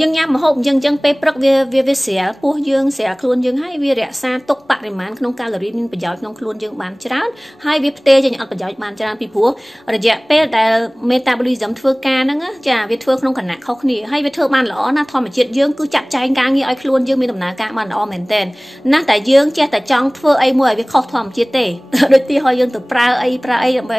យើងញ៉ាំម្ហូបអញ្ចឹងអញ្ចឹងពេលព្រឹកវាវាវាស្រាលពោះយើងស្រាលខ្លួនយើងហើយវារក្សាទុកបរិមាណក្នុងកាឡូរីមានប្រយោជន៍ក្នុងខ្លួនយើងបានច្រើនហើយវាផ្ទេរចេញអត់ប្រយោជន៍បានច្រើនពីព្រោះរយៈពេលដែល metabolism ធ្វើការហ្នឹងចាវាធ្វើក្នុងគណៈខុសគ្នាហើយវាធ្វើបានល្អណាស់ធម្មជាតិយើងគឺចាត់ចែងការងារឲ្យខ្លួនយើងមានដំណើរការបានល្អមែនទែនណាស់តែយើងចេះតែចង់ធ្វើអីមួយឲ្យវាខុសធម្មជាតិទេដូចទីឲ្យយើងទៅប្រើអីប្រើអីដើម្បី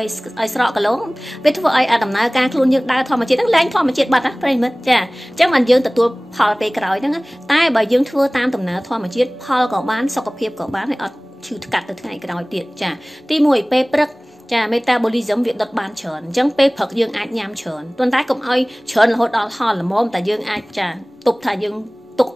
ឲ្យស្រកកលងវាធ្វើឲ្យដំណើរការខ្លួនយើងដើរធម្មជាតិហ្នឹងលែងធម្មជាតិបាត់ណាប្រិមិត្តចាអញ្ចឹងបានយើងទទួលផលពេលក្រោយហ្នឹងតែបើយើងធ្វើតាមដំណើរធម្មជាតិផលក៏បានសុខភាពក៏បានហើយអត់ឈឺថ្កាត់ទៅថ្ងៃក្រោយទៀតចាទី1ពេលព្រឹកចា metabolism វាដុតបានច្រើនអញ្ចឹងពេលព្រឹកយើងអាចញ៉ាំច្រើនប៉ុន្តែកុំឲ្យច្រើនរហូតដល់ហល់ល្មមតែយើងអាចចាទប់ថាយើងទុក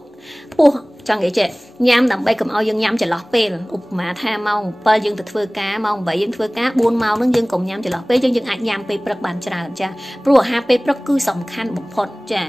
ពោះចង់និយាយចេះញ៉ាំដើម្បីកុំឲ្យយើងញ៉ាំចន្លោះពេលឧបមាថាម៉ោង7យើងទៅធ្វើការម៉ោង8យើងធ្វើការ4ម៉ោងហ្នឹងយើងកុំញ៉ាំចន្លោះពេលយើងយើងអាចញ៉ាំពេលព្រឹកបានច្រើនចាព្រោះអាហារពេលព្រឹកគឺសំខាន់បំផុតចា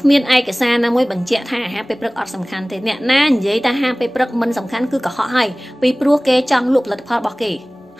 គ្មានឯកសារណាមួយបញ្ជាក់ថាអាហារពេលព្រឹកអត់សំខាន់ទេអ្នកណានិយាយថាអាហារពេលព្រឹកមិនសំខាន់គឺកុហកហើយពីព្រោះគេចង់លក់ផលិតផលរបស់គេ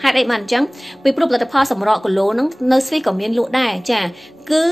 ហេតុអីបានអញ្ចឹងពីព្រោះផលិតផលសម្រក់គីឡូហ្នឹងនៅស្វីសក៏មានលក់ដែរចាគឺ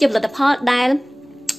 ជាផលិតផលដែល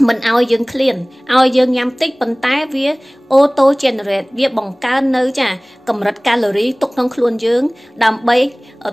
មិនឲ្យយើងឃ្លានឲ្យយើងញ៉ាំតិចប៉ុន្តែវា auto generate វាបង្កើននៅចាកម្រិតកាឡូរីទុកក្នុងខ្លួនយើង ដើម្បី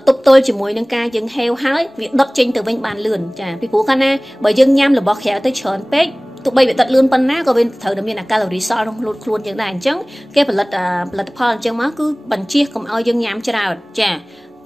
ទប់ទល់ជាមួយនឹងការយើងហេវហើយវាដុតចេញទៅវិញបានលឿនចាពីព្រោះកាលណាបើយើងញ៉ាំរបស់ក្រៅទៅច្រើនពេកទោះបីវាដុតលឿនប៉ុណ្ណាក៏វាត្រូវតែមានអាកាឡូរីសល់ក្នុងខ្លួនខ្លួនយើងដែរអញ្ចឹងគេផលិតផលិតផលអញ្ចឹងមកគឺបញ្ជាកុំឲ្យយើងញ៉ាំច្រើនចា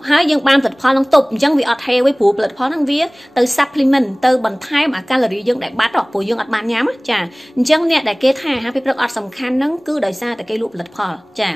ហើយយើងបានផលិតផលនឹងទប់អញ្ចឹងវាអត់ហេវទេព្រោះផលិតផលហ្នឹងវាទៅ supplement ទៅបន្ថែមអាកាឡូរីយើងដែលបាត់ព្រោះយើងអត់បានញ៉ាំចាអញ្ចឹងអ្នកដែលគេថាអាហារពេលព្រឹកអត់សំខាន់ហ្នឹងគឺដោយសារតែគេលក់ផលិតផលចា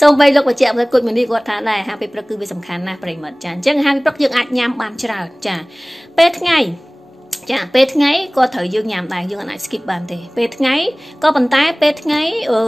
សូមបីលោកបញ្ជាក់មកគុជមនីគាត់ថាដែរអាហារពេលព្រឹកគឺវាសំខាន់ណាស់ប្រិមិត្តចាអញ្ចឹងអាហារពេលព្រឹកយើងអាចញ៉ាំបានច្រើនចាពេលថ្ងៃ ចាពេលថ្ងៃក៏ត្រូវយើងញ៉ាំដែរយើងអាច skip បានទេពេលថ្ងៃក៏ប៉ុន្តែពេលថ្ងៃអឺ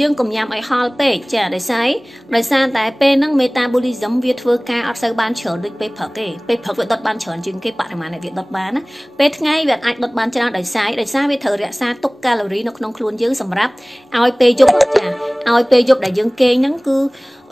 យើងកុំញ៉ាំឲ្យហល់ពេកចាដោយសារដោយសារតែពេលហ្នឹង metabolism វាធ្វើការអត់សូវបានច្រើនដូចពេលព្រឹកទេពេលព្រឹកវាដុតបានច្រើនជាងគេបរិមាណដែលវាដុតបានណាពេលថ្ងៃវាអាចដុតបានច្រើនដោយសារដោយសារវាត្រូវរក្សាទុកកាឡូរីនៅក្នុងខ្លួនយើងសម្រាប់ឲ្យពេលយប់ចាឲ្យពេលយប់ដែលយើងគេងហ្នឹងគឺ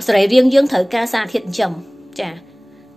សរីរាង្គយើងត្រូវការសារធាតុចិញ្ចឹមចា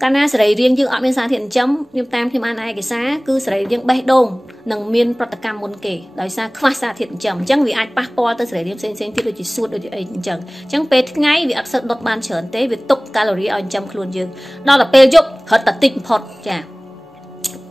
កាលណាសរីរាង្គយើងអត់មានសារធាតុចិញ្ចឹមខ្ញុំតាមខ្ញុំអានឯកសារគឺសរីរាង្គបេះដូងនឹងមានប្រតិកម្មមុនគេដោយសារខ្វះសារធាតុចិញ្ចឹមអញ្ចឹងវាអាចប៉ះពាល់ទៅសរីរាង្គផ្សេងៗទៀតដូចជាសួតដូចអីអញ្ចឹងអញ្ចឹងពេលថ្ងៃវាអត់សូវដុតបានច្រើនទេវាទុកកាឡូរីឲ្យចិញ្ចឹមខ្លួនយើងដល់ទៅពេលយប់រត់តែតិចបំផុតចា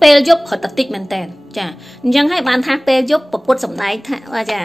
ពេលយប់រត់តែតិចមែនតើចាអញ្ចឹងហើយបានថាពេលយប់ពពុទ្ធសំដែងថាចា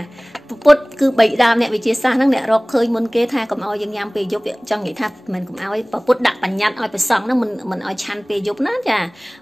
ពុទ្ធគឺបីដើមអ្នកវិទ្យាសាស្ត្រហ្នឹងអ្នករកឃើញមុនគេថាកុំឲ្យយើងញ៉ាំពេលយប់ចង់និយាយថាមិនកុំឲ្យពុទ្ធដាក់បញ្ញត្តិឲ្យប្រសងហ្នឹងមិនមិនឲ្យឆាន់ពេលយប់ណាចា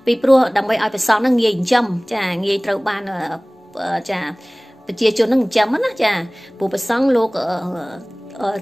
ពីព្រោះដើម្បីឲ្យប្រសងហ្នឹងងាយចិញ្ចឹមចាងាយត្រូវបានចាប្រជាជនហ្នឹងចិញ្ចឹមណាចាព្រោះប្រសងលោក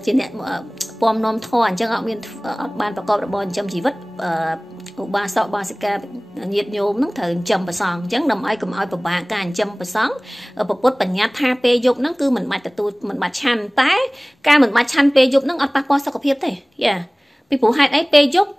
ជាអ្នកពំនាំធរអញ្ចឹងអត់មានអត់បានប្រកបរបរចិញ្ចឹមជីវិត ឧបាសកបាសិកាញាតញោមហ្នឹងត្រូវចិញ្ចឹមប្រសងអញ្ចឹងដើម្បីកុំឲ្យពិបាកការចិញ្ចឹមប្រសងពពុទ្ធបញ្ញត្តិថាពេលយប់ហ្នឹងគឺមិនបាច់ទទួលមិនបាច់ឆាន់តែការមិនបាច់ឆាន់ពេលយប់ហ្នឹងអត់ប៉ះពាល់សុខភាពទេយ៉ាពីព្រោះហេតុអីពេលយប់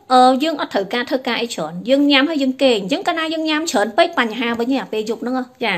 យើងអត់ត្រូវការធ្វើការអីច្រើនយើងញ៉ាំហើយយើងគេងអញ្ចឹងកាលណាយើងញ៉ាំច្រើនពេកបញ្ហាវិញអាពេលយប់ហ្នឹងចា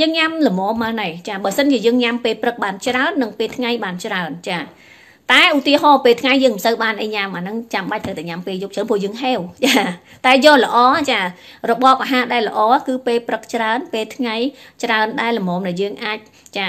យើងញ៉ាំល្មមមកណៃចាបើសិនជាយើងញ៉ាំពេលព្រឹកបានច្រើននិងពេលថ្ងៃបានច្រើនចា តែឧទាហរណ៍ពេលថ្ងៃយើងមិនសូវបានអីញ៉ាំអាហ្នឹងចាំបាច់ត្រូវតែញ៉ាំពេលយប់ច្រើនព្រោះយើងហេវចាតែយកល្អចារបបអាហារដែលល្អគឺពេលព្រឹកច្រើន ពេលថ្ងៃច្រើនដែលល្មមដែលយើងអាចចា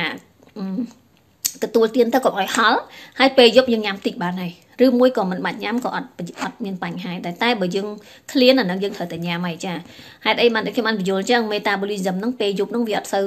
ទទួលទានទៅកុំឲ្យហល់ហើយពេលយប់យើងញ៉ាំតិចបានហើយ ឬមួយក៏មិនបាច់ញ៉ាំក៏អត់អត់មានបញ្ហាតែតែបើយើងឃ្លានអានឹងយើងត្រូវតែញ៉ាំហើយចាហេតុអីបានខ្ញុំបានបញ្យល់ចឹង metabolism ហ្នឹងពេលយប់ហ្នឹងវាអត់សូវ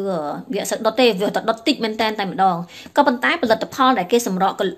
វាអត់សូវដុតទេវាតែដុតតិចមែនតែតែម្ដងក៏ប៉ុន្តែផលិតផលដែលគេសម្រកឲ្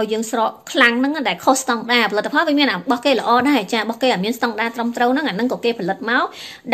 យយើងស្រកខ្លាំងហ្នឹងដែលខុសស្តង់ដារផលិតផលវាមានរបស់គេល្អដែរចារបស់គេអាមានស្តង់ដារត្រឹមត្រូវហ្នឹងអាហ្នឹងក៏គេផលិតមក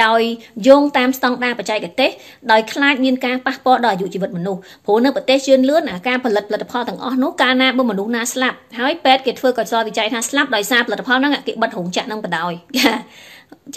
ដោយយោងតាមស្តង់ដារបច្ចេកទេសដោយខ្លាចមានការប៉ះពាល់ដល់អាយុជីវិតមនុស្សព្រោះនៅប្រទេសជឿនលឿនការផលិតផលិតផលទាំងអស់នោះកាលណាបើមនុស្សណាស្លាប់ហើយពេទ្យគេធ្វើកសលវិច័យថាស្លាប់ដោយសារផលិតផលហ្នឹងគេបិទរោងចក្រហ្នឹងបដ ாய்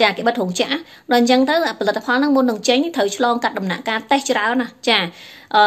ចាគេបិទរោងចក្រដល់អញ្ចឹងទៅផលិតផលហ្នឹងមុននឹងចេញត្រូវឆ្លងកាត់ដំណាក់កាលតេស្តច្រើនណាចាអឺ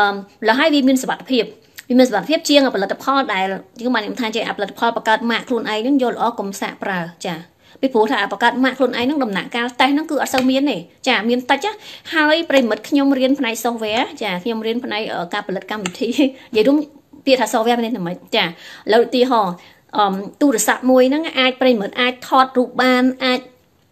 លហើយវាមានសុវត្ថិភាពវាមានសុវត្ថិភាពជាងផលិតផលដែលយើងបាននិយាយថាជាផលិតផលបង្កើតម៉ាកខ្លួនឯងហ្នឹងយកល្អកុំសាកប្រើចាពីព្រោះថាបង្កើតម៉ាកខ្លួនឯងហ្នឹងដំណាក់កាលតេស្តហ្នឹងគឺអត់សូវមានទេចាមានតិចហើយប្រិមិត្តខ្ញុំរៀនផ្នែក software ចាខ្ញុំរៀនផ្នែកការផលិតកម្មវិធីនិយាយរួមពាក្យថា software មានតែមិនចាឥឡូវឧទាហរណ៍ អឺទូរស័ព្ទមួយហ្នឹងអាចប្រិមិត្តអាចថតរូបបានអាច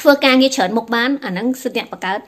ធ្វើការងារច្រើនមុខបានអាហ្នឹងសិទ្ធិអ្នកបង្កើត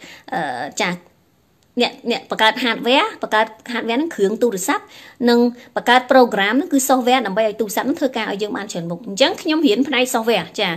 ចា អ្នកអ្នកបង្កើត hardware បង្កើត hardware ហ្នឹងគ្រឿងទូរស័ព្ទនិងបង្កើត program ហ្នឹងគឺ software ដើម្បីឲ្យទូរស័ព្ទហ្នឹងធ្វើការឲ្យយើងបានច្រើនមុខអញ្ចឹងខ្ញុំរៀនផ្នែក software ចា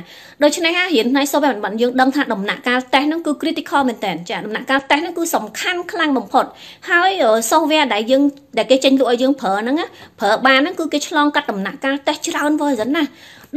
ដូច្នេះហើយរៀនផ្នែក software បានយើងដឹងថាដំណាក់កាល test ហ្នឹងគឺ critical មែនតើចាដំណាក់កាល test ហ្នឹងគឺសំខាន់ខ្លាំងបំផុតហើយ software ដែលយើងដែលគេចេញលក់ឲ្យយើងប្រើហ្នឹងប្រើបានហ្នឹងគឺគេឆ្លងកាត់ដំណាក់កាល test ច្រើន version ណា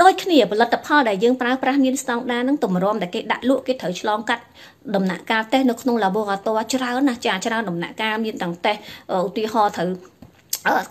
ដូចគ្នាផលិតផលដែលយើងប្រើប្រាស់មានស្តង់ដារនឹងតម្រាំដែលគេដាក់លក់គេត្រូវឆ្លងកាត់ដំណាក់កាលតេស្តនៅក្នុង laboratoire ច្រើនណាស់ចាច្រើនដំណាក់កាលមានទាំងតេស្តឧទាហរណ៍ត្រូវ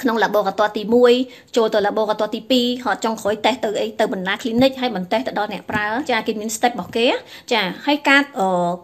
ក្នុង laboratory ទី1ចូលទៅ laboratory ទី 2họ ចង់ក្រោយតេស្តទៅអីទៅបណ្ដា clinic ហើយបន្តេស្តទៅដល់អ្នកប្រើចាគេមាន step របស់គេចាហើយការ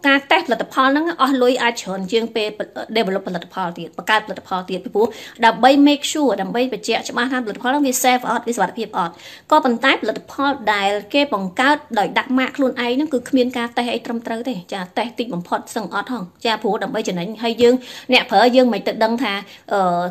ការតេស្តផលិតផលហ្នឹងអស់លុយអាចច្រើនជាងពេល develop ផលិតផលទៀតបង្កើតផលិតផលទៀតពីព្រោះដើម្បី make sure ដើម្បីបញ្ជាក់ច្បាស់ថាផលិតផលហ្នឹងវា safe អត់វាសុវត្ថិភាពអត់ក៏ប៉ុន្តែផលិតផលដែលគេបង្កើតដោយដាក់ម៉ាកខ្លួនឯងហ្នឹងគឺគ្មានការតេស្តអីត្រឹមត្រូវទេចាតេស្តតិចបំផុតសឹងអត់ហងចាព្រោះដើម្បីចំណេញហើយយើងអ្នកប្រើយើងមិនទៅដឹងថា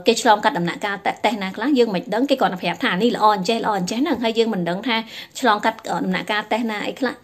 គេឆ្លងកាត់ដំណាក់កាលតេស្តណាខ្លះយើងមិនដឹងគេគាត់ប្រាប់ថានេះល្អអញ្ចេះល្អអញ្ចេះហ្នឹងហើយយើងមិនដឹងថាឆ្លងកាត់ដំណាក់កាលតេស្តណាអីខ្លះ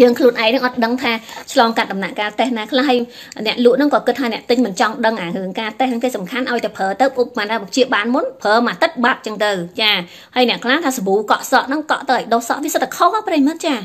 យើងខ្លួនឯងនឹងអត់ដឹងថាឆ្លងកាត់ដំណាក់កាលតេស្តណាខ្លះហើយអ្នកលក់ហ្នឹងក៏គិតថាអ្នកទិញមិនចង់ដឹងអារឿងការតេស្តហ្នឹងគេសំខាន់ឲ្យតែប្រើទៅឧបមាថាជាបានមុនប្រើមួយអាទិត្យបាត់ចឹងទៅចាហើយអ្នកខ្លះថាសាប៊ូកក់សក់ហ្នឹងកក់ទៅឲ្យដុសសក់វាសិតតែខុសប្រិមិត្តចា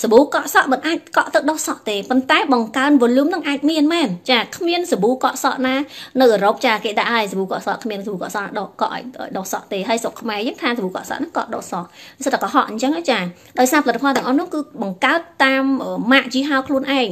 សាប៊ូកក់សក់មិនអាចកក់ទឹកដុសសក់ទេប៉ុន្តែបង្កើន volume នឹងអាចមានមែនចាគ្មានសាប៊ូកក់សក់ណានៅអឺរ៉ុបចាគេដាក់ឲ្យសាប៊ូកក់សក់គ្មានសាប៊ូកក់សក់ដកកក់ឲ្យដុសសក់ទេហើយស្រុកខ្មែរយើងថាសាប៊ូកក់សក់ហ្នឹងកក់ដុសសក់សិតតែកុហកអញ្ចឹងចាដោយសារផលិតផលទាំងអស់នោះគឺបង្កើតតាមម៉ាកជីហោខ្លួនឯង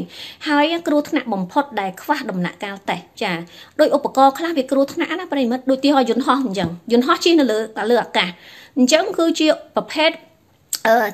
ហើយគ្រោះថ្នាក់បំផុតដែលខ្វះដំណាក់កាលតេស្តចាដោយឧបករណ៍ខ្លះវាគ្រោះថ្នាក់ណាប្រិមិត្តដូចទីហោយន្តហោះអញ្ចឹងយន្តហោះជិះនៅលើលើអាកាសអញ្ចឹងគឺជាប្រភេទអឺ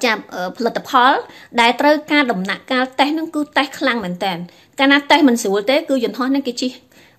ចាផលិតផល ដែលត្រូវការដំណាក់កាលតេស្តហ្នឹងគឺតេស្តខ្លាំងមែនតើកាលណាតេស្តមិនស្រួលទេគឺយន្តហោះហ្នឹងគេជិះ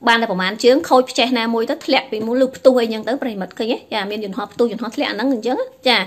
បានតែប្រហែលជើងខូចផ្ចេះណាមួយទៅធ្លាក់ពីមូលឬផ្ទុះអីចឹងទៅប្រិមិត្តឃើញចាមានយន្តហោះផ្ទុះយន្តហោះធ្លាក់អាហ្នឹងអញ្ចឹងចា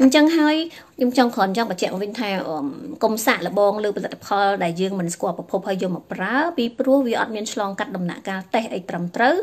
អញ្ចឹងហើយខ្ញុំចង់គ្រាន់ចង់បញ្ជាក់វិញថាកុំសាក់លបងលើផលិតផលដែលយើងមិនស្គាល់ប្រភពហើយយកមកប្រើពីព្រោះវាអត់មានឆ្លងកាត់ដំណាក់កាលតេស្តអីត្រឹមត្រូវ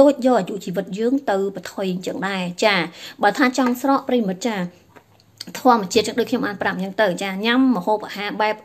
ដូចយកអាយុជីវិតយើងទៅបន្ថយអញ្ចឹងដែរចាបើថាចង់ស្រកប្រិមិត្តចា ធម្មជាតិចឹងដូចខ្ញុំបានប្រាប់អញ្ចឹងទៅចាញ៉ាំម្ហូបអាហារបែប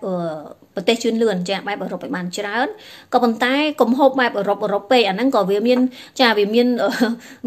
ប្រទេសជឿនលឿនចាបែបអឺរ៉ុបឲ្យបានច្រើនក៏ប៉ុន្តែកុំហូបបែបអឺរ៉ុបអឺរ៉ុបពេកអាហ្នឹងក៏វាមានចាវាមាន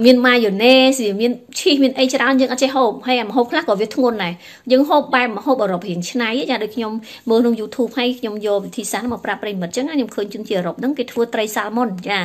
មានម៉ាយ៉ូណេសវាមានឈីសមានអីច្រើនយើងអត់ចេះហូបហើយអាម្ហូបខ្លះក៏វាធ្ងន់ដែរយើងហូបបែបម្ហូបអឺរ៉ុបរៀងឆ្នៃចាដូចខ្ញុំមើលក្នុង YouTube ហើយខ្ញុំយកវិធីសាស្ត្រមកប្រាប់ប្រិមិត្តចឹងខ្ញុំឃើញជនជាអឺរ៉ុបហ្នឹងគេធ្វើត្រីសាល់មុនចា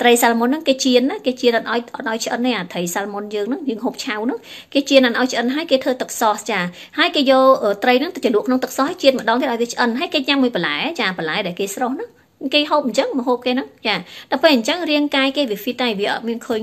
ត្រីសាល់មុនហ្នឹងគេចៀនណាគេចៀនអត់ឲ្យអត់ឲ្យឆ្អិនទេអាត្រីសាល់មុនយើងហ្នឹងយើងហូបឆៅហ្នឹងគេចៀនអត់ឲ្យឆ្អិនហើយគេធ្វើទឹកសសចាហើយគេយកត្រីហ្នឹងទៅជ្រលក់ក្នុងទឹកសសហើយចៀនម្ដងទៀតឲ្យវាឆ្អិនហើយគេញ៉ាំមួយបន្លែចាបន្លែលែដែលគេស្រស់ហ្នឹងគេហូបអញ្ចឹងមកហូបគេហ្នឹងចាដល់ពេលអញ្ចឹងរាងកាយគេវា fit តែវាអត់មានឃើញ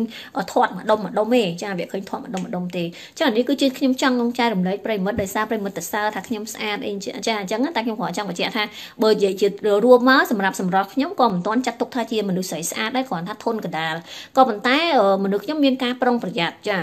ធាត់ម្ដុំម្ដុំទេចាវាឃើញធាត់ម្ដុំម្ដុំទេចានេះគឺជាខ្ញុំចង់ងចែករំលែកប្រិមិត្តដោយសារប្រិមិត្តទៅសើថាខ្ញុំស្អាតអីចាអញ្ចឹងតែខ្ញុំគ្រាន់ចង់បញ្ជាក់ថាបើនិយាយជារួមមកសម្រាប់សម្រស់ខ្ញុំក៏មិនទាន់ចាត់ទុកថាជាមនុស្សស្រីស្អាតដែរគ្រាន់ថាធន់កដាលក៏ប៉ុន្តែមនុស្សខ្ញុំមានការប្រុងប្រយ័ត្នចា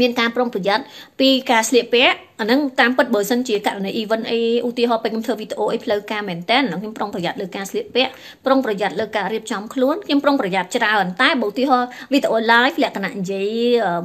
មានការប្រុងប្រយ័ត្នពីការស្លៀកពាក់ អាហ្នឹងតាមពិតបើសិនជាករណី event អីឧទាហរណ៍ពេលខ្ញុំធ្វើវីដេអូអីផ្លូវការមែនតើខ្ញុំប្រុងប្រយ័ត្នលើការស្លៀកពាក់ប្រុងប្រយ័ត្នលើការរៀបចំខ្លួនខ្ញុំប្រុងប្រយ័ត្នច្រើនតែបើឧទាហរណ៍វីដេអូ live លក្ខណៈនិយាយ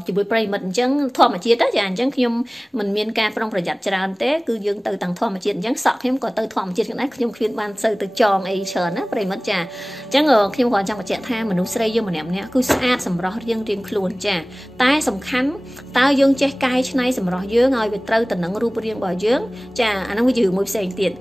ជាមួយប្រិមិត្តអញ្ចឹងធម្មជាតិចាអញ្ចឹងខ្ញុំមិនមានការប្រុងប្រយ័ត្នច្រើនទេគឺយើងទៅទាំងធម្មជាតិអញ្ចឹងសក់ខ្ញុំក៏ទៅធម្មជាតិដែរខ្ញុំគ្មានបានសូវទៅចងអីច្រើនណាប្រិមិត្តចាអញ្ចឹងខ្ញុំគ្រាន់ចង់បញ្ជាក់ថាមនុស្សស្រីយើងម្នាក់ម្នាក់គឺស្អាតសម្រស់រៀងរៀងខ្លួនចាតែសំខាន់តើយើងចេះកែច្នៃសម្រស់យើងឲ្យវាត្រូវទៅនឹងរូបរាងរបស់យើង ចាអាហ្នឹងវាជារឿងមួយផ្សេងទៀត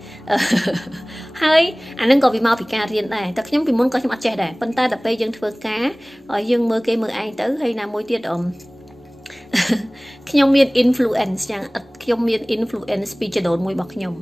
ហើយអាហ្នឹងក៏វាមកពីការរៀនដែរតែខ្ញុំពីមុនក៏ខ្ញុំអត់ចេះដែរប៉ុន្តែដល់ពេលយើងធ្វើការឲ្យយើងមើលគេមើលឯងទៅហើយណាមួយទៀតអមខ្ញុំមាន influence ចឹងខ្ញុំមាន influence ពីចដូនមួយរបស់ខ្ញុំ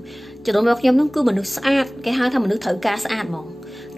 ចដូនរបស់ខ្ញុំនោះគឺមនុស្សស្អាតគេហៅថាមនុស្សត្រូវការស្អាតហ្មង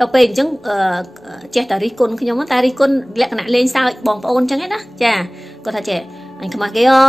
ដល់ពេលអញ្ចឹងចេះតែរិះគន់ខ្ញុំតែរិះគន់លក្ខណៈលេងសើចបងប្អូនអញ្ចឹងឯណាចាគាត់ថាចេះ អញខ្មាស់គេអូ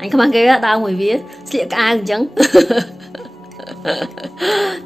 អញខ្មាស់គេដើរមួយវាស្លៀកក្អៅអញ្ចឹង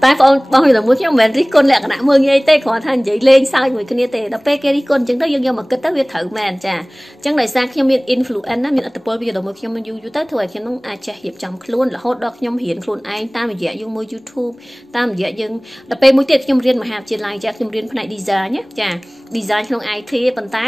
តែបងបងយល់មួយខ្ញុំមិនមែនរិះគន់លក្ខណៈមើលងាយទេគ្រាន់ថានិយាយលេងសើចមួយគ្នាទេដល់ពេលគេរិះគន់អញ្ចឹងទៅយើងយកមកគិតទៅវាត្រូវមែនចាអញ្ចឹងដោយសារខ្ញុំមាន influence ណាមានអត្តពលពីយល់មួយខ្ញុំយូរយូរទៅធ្វើឲ្យខ្ញុំនឹងអាចចេះរៀបចំខ្លួនរហូតដល់ខ្ញុំរៀនខ្លួនឯងតាមរយៈយើងមើល YouTube តាមរយៈយើងដល់ពេលមួយទៀតខ្ញុំរៀនមហាវិទ្យាល័យចាខ្ញុំរៀនផ្នែក design ចា design ក្នុង IT ប៉ុន្តែ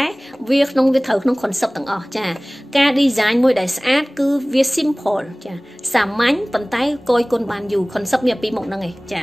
វាក្នុងវាត្រូវក្នុង concept ទាំងអស់ចាការ design មួយដែលស្អាតគឺវា simple ចាសាមញ្ញប៉ុន្តែគយគុណបានយូរ concept មានពីមុខហ្នឹងឯងចា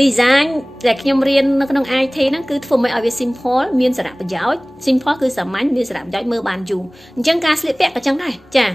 design ដែលខ្ញុំរៀននៅក្នុង IT ហ្នឹងគឺធ្វើឲ្យវា simple មានសារៈប្រយោជន៍ simple គឺសាមញ្ញមានសារៈប្រយោជន៍មើលបានយូរអញ្ចឹងការស្លៀកពាក់ក៏ចឹងដែរចា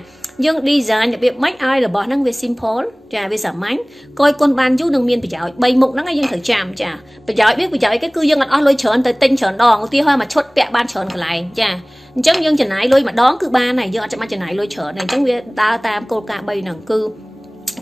យើង design របៀបម៉េចឲ្យរបស់ហ្នឹងវា simple ចាវាសាមញ្ញកយគុណបានយូរនឹងមានប្រយោជន៍3មុខហ្នឹងយើងត្រូវចាំចាប្រយោជន៍វាប្រយោជន៍គេគឺយើងអត់អស់លុយច្រើនទៅទិញច្រើនដងឧទាហរណ៍មួយឈុតពាក់បានច្រើនកន្លែងចាអញ្ចឹងយើងចំណាយលុយម្ដងគឺបានហើយយើងអត់ចាំបាច់ចំណាយលុយច្រើនទេអញ្ចឹងវាដើរតាមគោលការណ៍3ហ្នឹងគឺ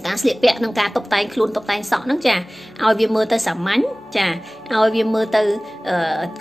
ការស្លៀកពាក់និងការតុបតែងខ្លួនតុបតែងសក់ហ្នឹងចាឲ្យវាមើលទៅសាមញ្ញចាឲ្យវាមើលទៅ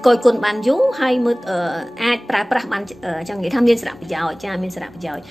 កយគុណបានយូរហើយមើលអាចប្រើប្រាស់បានចឹងនិយាយថាមានសារៈប្រយោជន៍ចាមានសារៈប្រយោជន៍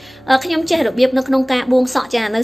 ខ្ញុំចេះរបៀបនៅក្នុងការបួងសក់ចានៅ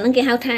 ហ្នឹងគេហៅថា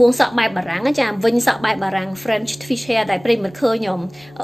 បួងសក់បែបបារាំងចាវិញសក់បែបបារាំង French fish hair ដែលប្រិមិត្តឃើញខ្ញុំ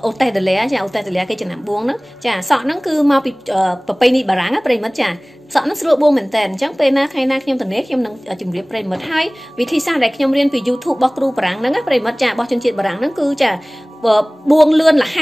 អូតេដលាចាអូតេដលាគេចំណាំបួងហ្នឹងចាសក់ហ្នឹងគឺមកពីប្រពៃណីបារាំងប្រិមិត្តចាសក់ហ្នឹងស្រួលបួងមែនតើអញ្ចឹងពេលណាថ្ងៃណាខ្ញុំទៅនេះខ្ញុំនឹងជម្រាបប្រិមិត្តហើយវិធីសាស្ត្រដែលខ្ញុំរៀនពី YouTube របស់គ្រូបារាំងហ្នឹងប្រិមិត្តចារបស់ជនជាតិបារាំងហ្នឹងគឺចា បួងលឿនលះ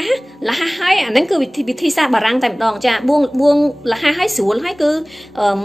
លះហើយអាហ្នឹងគឺវិធីវិធីសាស្ត្របារាំងតែម្ដងចាបួងបួងលះហើយស្រួលហើយគឺអឺ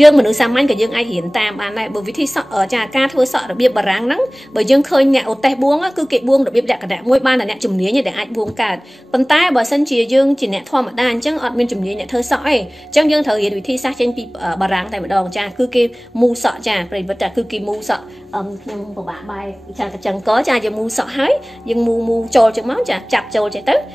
យើងមនុស្សសាមញ្ញក៏យើងអាចរៀនតាមបានដែរបើវិធីសក់ចាការធ្វើសក់របៀបបារាំងហ្នឹងបើយើងឃើញអ្នកអូតេសបួងគឺគេបួងរបៀបលក្ខណៈមួយបានតែអ្នកជំនាញដែលអាចបួងកើតប៉ុន្តែបើសិនជាយើងជាអ្នកធម្មតាអញ្ចឹងអត់មានជំនាញអ្នកធ្វើសក់អីអញ្ចឹងយើងត្រូវរៀនវិធីសាស្ត្រចេញពីបារាំងតែម្ដងចាគឺគេមូសក់ចាប្រិយមិត្តចាគឺគេមូសក់អឹមខ្ញុំពិបាកបែរចាកញ្ចឹងកចាយើងមូសក់ហើយយើងមូមូចូលចឹងមកចាចាប់ចូលចេះទៅ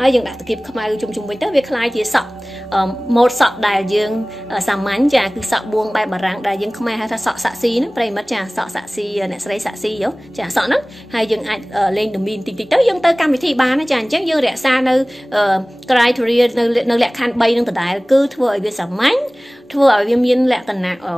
ហើយយើងដាក់តាគៀបខ្មៅជុំជុំវិញទៅវាคล้ายជាសក់ម៉ូតសក់ដែលយើងសាមញ្ញចាគឺសក់បួងបែបបារាំងដែលយើងខ្មែរហៅថាសក់សាក់ស៊ីហ្នឹងប្រិមិត្តចាសក់សាក់ស៊ីអ្នកស្រីសាក់ស៊ីយោចាសក់ហ្នឹងហើយយើងអាចលេងដមីនតិចតិចទៅយើងទៅកម្មវិធីបានចាអញ្ចឹងយើងរក្សានៅ criteria នៅនៅលក្ខខណ្ឌ3នឹងដដែលគឺធ្វើឲ្យវាសាមញ្ញធ្វើឲ្យវាមានលក្ខណៈអឺ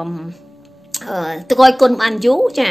ទឹកឲ្យគុណបានយូរចា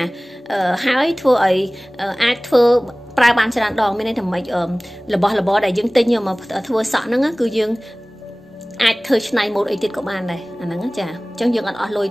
ហើយធ្វើឲ្យអាចធ្វើ ប្រើបានច្រើនដងមានន័យថាម៉េចរបស់របរដែលយើងទិញមកធ្វើសក់ហ្នឹងគឺយើង អាចធ្វើឆ្នៃម៉ូដអីទៀតក៏បានដែរអាហ្នឹងចាអញ្ចឹងយើងអត់អស់លុយ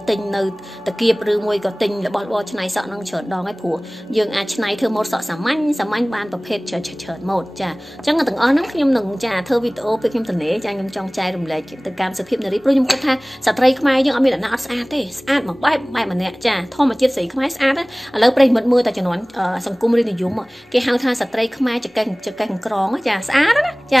ទិញនៅតាគៀបឬមួយក៏ទិញរបស់របរឆ្នៃសក់ហ្នឹងច្រើនដងហើយព្រោះយើងអាចឆ្នៃធ្វើម៉ូដសក់សាមញ្ញសាមញ្ញបានប្រភេទច្រើនច្រើនម៉ូដចាអញ្ចឹងទាំងអស់ហ្នឹងខ្ញុំនឹងចាធ្វើវីដេអូពេលខ្ញុំទនេចាខ្ញុំចង់ចែករំលែកទៅកម្មសុភាពនារីព្រោះខ្ញុំគិតថាស្ត្រីខ្មែរយើងអត់មានអ្នកណាអត់ស្អាតទេស្អាតមួយបែបបែបម្នាក់ចាធម្មជាតិស្រីខ្មែរស្អាតឥឡូវប្រិមិត្តមើលតែចំនួនសង្គមរាជនិយមគេហៅថាស្ត្រីខ្មែរចកេះចកេះក្រងចាស្អាតណាចា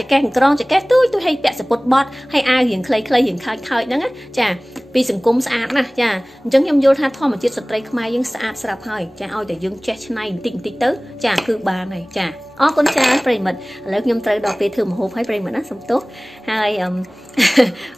ចកេះក្រងចកេះទូចទូចឲ្យពាក់សពុតបត់ហើយអាវរៀងខ្លីៗរៀងខើចខើចហ្នឹងចាពីសង្គមស្អាតណាស់ចាអញ្ចឹងខ្ញុំយល់ថាធម្មជាតិស្ត្រីខ្មែរយើងស្អាតស្រាប់ហើយចាឲ្យតែយើងចេះច្នៃបន្តិចបន្តិចទៅចាគឺបានហើយចាអរគុណច្រើនប្រិមិត្តឥឡូវខ្ញុំត្រូវដល់ពេលធ្វើម្ហូបហើយប្រិមិត្តណាសំទោសហើយ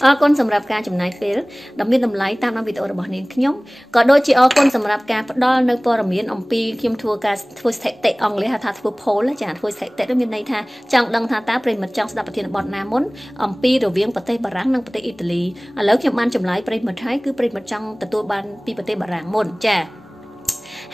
អរគុណសម្រាប់ការចំណាយពេលដ៏មានតម្លៃតាមដានវីដេអូរបស់នាងខ្ញុំក៏ដូចជាអរគុណសម្រាប់ការផ្ដល់នៅព័ត៌មានអំពីខ្ញុំធ្វើការធ្វើស្ថិតិអង់គ្លេសហៅថាធ្វើ poll ចាធ្វើស្ថិតិនោះមានន័យថាចង់ដឹងថាតើប្រិមិត្តចង់ស្ដាប់ប្រធានបទណាមុនអំពីរវាងប្រទេសបារាំងនិងប្រទេសអ៊ីតាលីឥឡូវខ្ញុំបានចម្លើយប្រិមិត្តហើយគឺប្រិមិត្តចង់ទទួលបានពីប្រទេសបារាំងមុនចា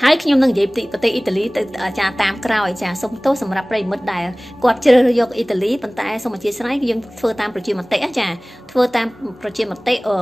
ហើយខ្ញុំនឹងនិយាយប្រទេសអ៊ីតាលីទៅចាតាមក្រោយចាសូមទោសសម្រាប់ប្រិមិត្តដែលគាត់ជ្រើសរើសយកអ៊ីតាលីប៉ុន្តែសូមអធិស្ឋានយើងធ្វើតាមប្រជាមតិចាធ្វើតាមប្រជាមតិអឺ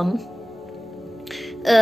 អឺ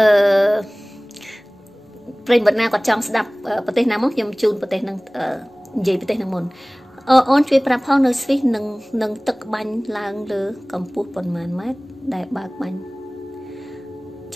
ប្រិមិត្តណាគាត់ចង់ស្ដាប់ប្រទេសណាមកខ្ញុំជូនប្រទេសនឹងនិយាយប្រទេសនឹងមុនអូអូនជួយប្រាប់ផងនៅស្វីសនឹងនឹងទឹកបាញ់ឡើងលើកម្ពស់ប៉ុន្មានម៉ែត្រដែលបើកបាញ់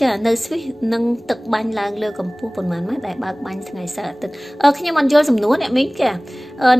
ចានៅស្វីសនឹងទឹកបាញ់ឡើងលើកម្ពស់ប៉ុន្មានម៉ែត្រដែលបើកបាញ់ថ្ងៃសៅរ៍អាទិត្យអឺខ្ញុំអត់យល់សំណួរអ្នកមីងចា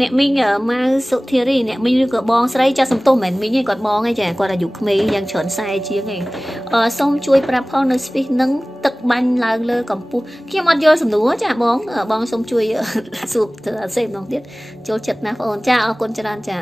អ្នកមីងម៉ៅសុធារីអ្នកមីងឬក៏បងស្រីចាសំទោសមិនមែនមីងទេគាត់បងឯងចាគាត់អាយុក្មេងយ៉ាងច្រើន40ជាងឯងអឺសូមជួយប្រាប់ផងនៅស្វីសនឹងទឹកបាញ់ឡើងលើកម្ពស់ខ្ញុំអត់យល់សំណួរចាបងបងសូមជួយសួរសេម្ដងទៀតចូលចិត្តណាស់បងអូនចាអរគុណច្រើនចា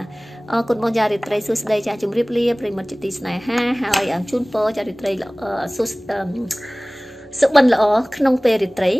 អរគុណបងចារីត្រីសួស្ដីចាជម្រាបលាប្រិមិត្តជាទីស្នេហាហើយជូនពរចារីត្រីសួស្ដី សុបិនល្អក្នុងពេលរាត្រី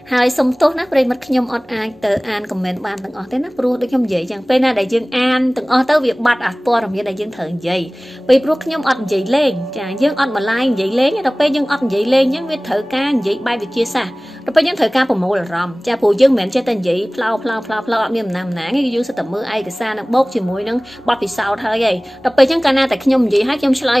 ហើយសុំទោសណាប្រិមិត្តខ្ញុំអត់អាចទៅអានខមមិនបានទាំងអស់ទេណាព្រោះដូចខ្ញុំនិយាយចឹងពេលណាដែលយើងអានទាំងអស់ទៅវាបាត់អាព័ត៌មានដែលយើងត្រូវនិយាយពេលព្រោះខ្ញុំអត់និយាយលេងចាយើងអត់បន្លាយនិយាយលេងដល់ពេលយើងអត់និយាយលេងចឹងវាត្រូវការនិយាយបែបវិទ្យាសាស្ត្រដល់ពេលយើងត្រូវការប្រមូលអារម្មណ៍ចាព្រោះយើងមិនមែនចេះតែនិយាយផ្លោផ្លោផ្លោផ្លោអត់មានដំណាំណាទេយើងសិតតែមើលឯកសារនឹងបូកជាមួយនឹងបទពិសោធន៍ហើយឯងដល់ពេលចឹងកាលណាតែខ្ញុំនិយាយហើយខ្ញុំឆ្លើយ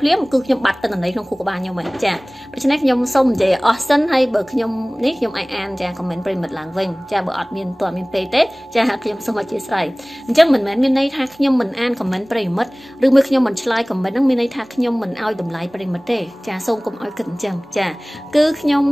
ភ្លាមគឺខ្ញុំបាត់ទិន្នន័យក្នុងខួរក្បាលខ្ញុំហ្នឹងចាដូច្នេះខ្ញុំសូមនិយាយអស់សិនហើយបើខ្ញុំនេះខ្ញុំអាចអានចាខមមិនប្រិមិត្តឡើងវិញចាបើអត់មានតើមានពេកទេចាខ្ញុំសូមអធិស្ឋានអញ្ចឹងមិនមែនមានន័យថាខ្ញុំមិនអានខមមិនប្រិមិត្តឬមួយខ្ញុំមិនឆ្លើយខមមិនហ្នឹងមានន័យថាខ្ញុំមិនឲ្យតម្លៃប្រិមិត្តទេចាសូមកុំឲ្យគិតអញ្ចឹងចាគឺខ្ញុំ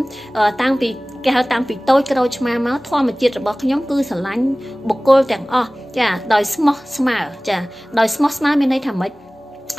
តាំងពីគេហៅតាំងពីតូចក្រូចឆ្មាមកធម្មជាតិរបស់ខ្ញុំគឺស្រឡាញ់បុគ្គលទាំងអស់ចាដោយស្មោះស្មើចាដោយស្មោះស្មើមានន័យថាម៉េច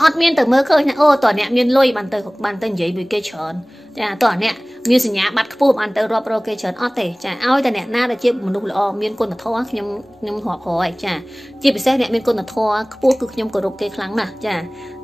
អត់មានទៅមើលឃើញថាអូតើអ្នកមានលុយបានទៅបានទៅនិយាយមួយគេច្រើន ចាតើអ្នកមានសញ្ញាបត្រខ្ពស់បានទៅរាប់រកគេច្រើនអត់ទេចាឲ្យតែអ្នកណាដែលជាមនុស្សល្អមានគុណធម៌ខ្ញុំខ្ញុំរាប់រយចាជាពិសេសអ្នកមានគុណធម៌ខ្ពស់គឺខ្ញុំគោរពគេខ្លាំងណាស់ចា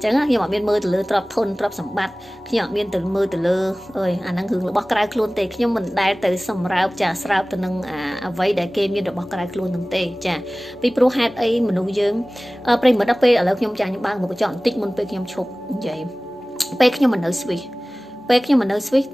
ចឹងខ្ញុំអត់មានមើលទៅលើទ្រព្យធនទ្រព្យសម្បត្តិខ្ញុំអត់មានទៅមើលទៅលើអើយអាហ្នឹងរឿងរបស់ក្រៅខ្លួនទេខ្ញុំមិនដែលទៅសម្រើបចាស្រើបទៅនឹងអ្វីដែលគេមានរបស់ក្រៅខ្លួននឹងទេចាពីព្រោះហេតុអីមនុស្សយើងប្រិមិត្តដល់ពេលឥឡូវខ្ញុំចាញ់បើកមុខកញ្ចក់បន្តិចមុនពេលខ្ញុំឈប់និយាយពេលខ្ញុំមិននៅស្វីស ពេលខ្ញុំមិននៅស្វីស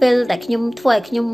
ពេលដែលខ្ញុំធ្វើឲ្យខ្ញុំ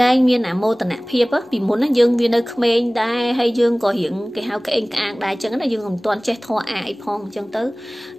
លែងមានអាមោទនភាពពីមុនយើងវានៅក្មេងដែរហើយយើងក៏រៀងគេហៅក្អេងក្អាងដែរអញ្ចឹងណាយើងមិនទាន់ចេះធေါ်អាអីផងអញ្ចឹងទៅ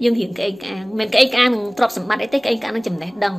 យើងរៀងក្អេងក្អាងមិនក្អេងក្អាងនឹងទ្រព្យសម្បត្តិអីទេក្អេងក្អាងនឹងចំណេះដឹង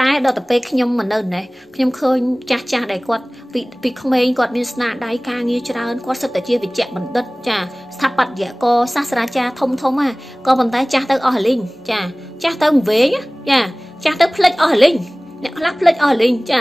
តែដល់ទៅពេលខ្ញុំមកនៅនេះខ្ញុំឃើញចាស់ចាស់ដែលគាត់ពីពីក្មេងគាត់មានស្នាដៃការងារច្រើនគាត់សិតតែជាវិជ្ជបណ្ឌិតចាស្ថាបត្យករសាស្ត្រាចារ្យធំធំណាក៏ប៉ុន្តែចាស់ទៅអស់លីងចាចាស់ទៅវែងចា ចាស់ទៅផ្លិចអស់លីងអ្នកខ្លះផ្លិចអស់លីងចា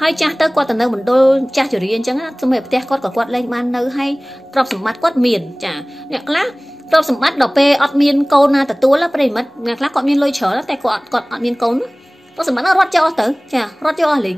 ហើយចាស់ទៅគាត់ទៅនៅមណ្ឌលចាស់ជរាអញ្ចឹងសម្រាប់ផ្ទះគាត់ក៏គាត់លែងបាននៅហើយទ្រព្យសម្បត្តិគាត់មានចាអ្នកខ្លះទ្រព្យសម្បត្តិដល់ពេលអត់មានកូនណាទទួលប្រិមិត្តអ្នកខ្លះគាត់មានលុយច្រើនតែគាត់គាត់អត់មានកូនទ្រព្យសម្បត្តិរត់ចោលទៅចារត់យកអស់លេង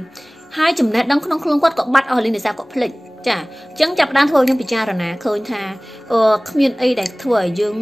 ហើយចំណេះដឹងក្នុងខ្លួនគាត់ក៏បាត់អស់លេងដោយសារគាត់ភ្លេច ចាអញ្ចឹងចាប់ដើមធ្វើខ្ញុំពិចារណាឃើញថាអឺគ្មានអីដែលធ្វើឲ្យយើង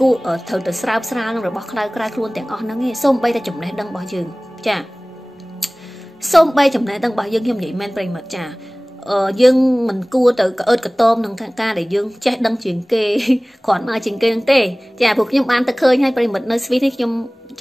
គូត្រូវទៅស្រើបស្រាលនឹងរបស់ខ្លៅក្រៅខ្លួនទាំងអស់ហ្នឹងឯងសូម្បីតែចំណេះដឹងរបស់យើងចាសូមបីចំណេះដឹងរបស់យើងខ្ញុំនិយាយមែនប្រិមិត្តចាអឺយើងមិនគួរទៅក្អឺតកតមនឹងការដែលយើងចេះដឹងជាងគេគ្រាន់មកជាងគេនឹងទេចាព្រោះខ្ញុំបានទៅឃើញហើយប្រិមិត្តនៅស្វីសនេះខ្ញុំ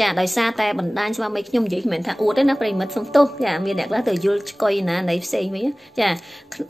ចាដោយសារតែបណ្ដាញស្វាមីខ្ញុំនិយាយមិនមែនថាអួតទេណាប្រិមិត្តសំទោសចាមានអ្នកខ្លះទៅយល់ឆ្កុយណានៃផ្សេងវិញចា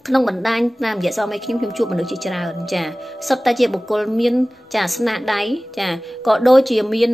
ក្នុងបណ្ដាញតាមរយៈស្វាមីខ្ញុំខ្ញុំជួបមនុស្សជាច្រើនចាសុទ្ធតែជាបុគ្គលមានចាស្នាដៃចាក៏ដូចជាមាន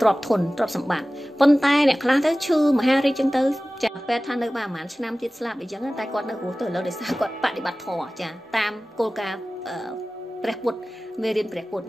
ទ្រព្យធនទ្រព្យសម្បត្តិប៉ុន្តែអ្នកខ្លះទៅឈឺមហារាជចឹងទៅចាពេទ្យថានៅបានប្រហែលឆ្នាំទៀតស្លាប់អីចឹងតែគាត់នៅរស់ទៅឥឡូវដោយសារគាត់បដិបត្តិធម៌ចាតាមគោលការណ៍ ព្រះពុទ្ធមេរៀនព្រះពុទ្ធ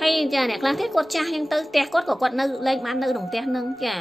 ហើយចាអ្នកខ្លះទៀតគាត់ចាស់យ៉ាងទៅផ្ទះគាត់ក៏គាត់នៅលេងបាននៅក្នុងផ្ទះនឹងចា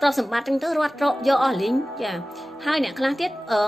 ទ្រព្យសម្បត្តិចឹងទៅរត់រកយកអស់លីងចាហើយអ្នកខ្លះទៀតអឺ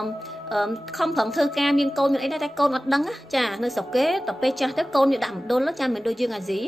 ខំប្រឹងធ្វើការមានកូនមានអីដែរតែកូនអត់ដឹងចានៅស្រុកគេតពេលចាស់ទៅកូនវាដាក់មណ្ឌលចាមិនដូចយើងអាស៊ី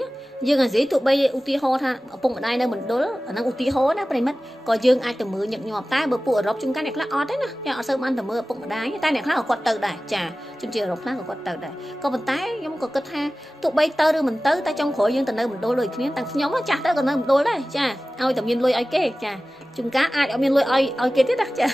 យើងអាស៊ីទោះបីឧទាហរណ៍ថាឪពុកម្ដាយនៅមណ្ឌលអាហ្នឹងឧទាហរណ៍ណាប្រិមិត្តក៏យើងអាចទៅមើលញឹកញាប់តែបើពួកអឺរ៉ុបជួនកាលអ្នកខ្លះអត់ទេណាចាអត់សូវបានទៅមើលឪពុកម្ដាយតែអ្នកខ្លះក៏គាត់ទៅដែរចាជនជាតិអឺរ៉ុបខ្លះក៏គាត់ទៅដែរក៏ប៉ុន្តែខ្ញុំក៏គិតថាទោះបីទៅឬមិនទៅតែចុងក្រោយយើងទៅនៅមណ្ឌលដូចគ្នាតែខ្ញុំចាស់ទៅក៏នៅមណ្ឌលដែរចាឲ្យតែមានលុយឲ្យគេចាជួនកាលអាចអត់មានលុយឲ្យឲ្យគេទៀតណាចា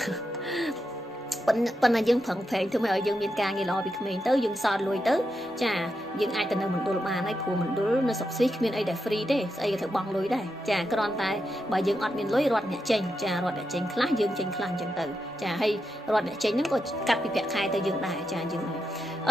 ប៉ុន្តែយើងប្រឹងប្រែងធ្វើឲ្យយើងមានការងារល្អពីក្មេងទៅយើងសល់លុយទៅចាយើងអាចទៅនៅមណ្ឌលបានហើយព្រោះមណ្ឌលនៅសុកស៊ីគ្មានអីដែល free ទេស្អីក៏ត្រូវបង់លុយដែរចាគ្រាន់តែបើយើងអត់មានលុយរត់អ្នកចេញចារត់អ្នកចេញខ្លះយើងចេញខ្លះអញ្ចឹងទៅចាហើយរត់អ្នកចេញហ្នឹងក៏កាត់ពីប្រាក់ខែទៅយើងដែរចាយើងដែរ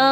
អឺ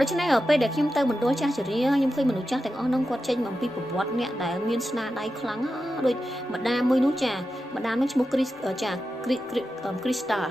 ដូច្នេះពេលដែលខ្ញុំទៅមណ្ឌលចាស់ជរាខ្ញុំឃើញមនុស្សចាស់ទាំងអស់ហ្នឹងគាត់ចេញអំពីប្រវត្តិអ្នកដែលមានស្នាដៃខ្លាំងដូចម្ដាមួយនោះចាម្ដានោះឈ្មោះគ្រីសចាគ្រីគ្រីស្តា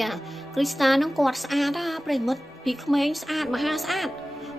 ចាគ្រីស្តាហ្នឹងគាត់ស្អាតណាប្រិមិត្តពីក្មេងស្អាតមហាស្អាត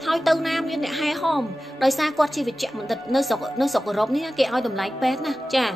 ហើយទៅណាមានអ្នកហែហមដោយសារគាត់ជាវិជ្ជបណ្ឌិតនៅស្រុកនៅស្រុកអឺរ៉ុបនេះគេឲ្យតម្លៃពេទ្យណាចា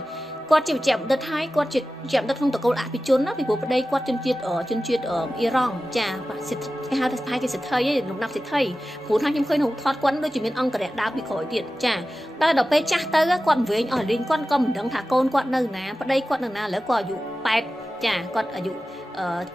គាត់ជាវិជ្ជបណ្ឌិតហើយគាត់ជាវិជ្ជបណ្ឌិតក្នុងតកូលអភិជនណាពីព្រោះប្តីគាត់ជនជាតិជនជាតិអ៊ីរ៉ង់ចាសិទ្ធគេហៅថាស្ផាយគេសិទ្ធិឯងលំដាប់សិទ្ធិព្រោះថាខ្ញុំឃើញក្នុងថតគាត់ដូចជាមានអង្គរៈដើរពីក្រោយទៀតចាតែដល់ពេលចាស់ទៅគាត់វែងអស់លេងគាត់ក៏មិនដឹងថាកូនគាត់នៅណាប្តីគាត់នៅណាឥឡូវគាត់អាយុ8 ចាគាត់អាយុ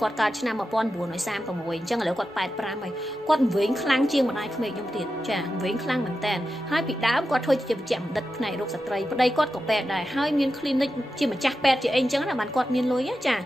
គាត់កើតឆ្នាំ1936អញ្ចឹងឥឡូវគាត់85ហើយគាត់វែងខ្លាំងជាងម្ដាយក្មេកខ្ញុំទៀតចាវែងខ្លាំងមែនតើហើយពីដើមគាត់ធ្វើជាវិជ្ជបណ្ឌិតផ្នែករោគស្ត្រីប្តីគាត់ក៏ពេទ្យដែរហើយមាន clinic ជាម្ចាស់ពេទ្យជាអីអញ្ចឹងណាបានគាត់មានលុយចា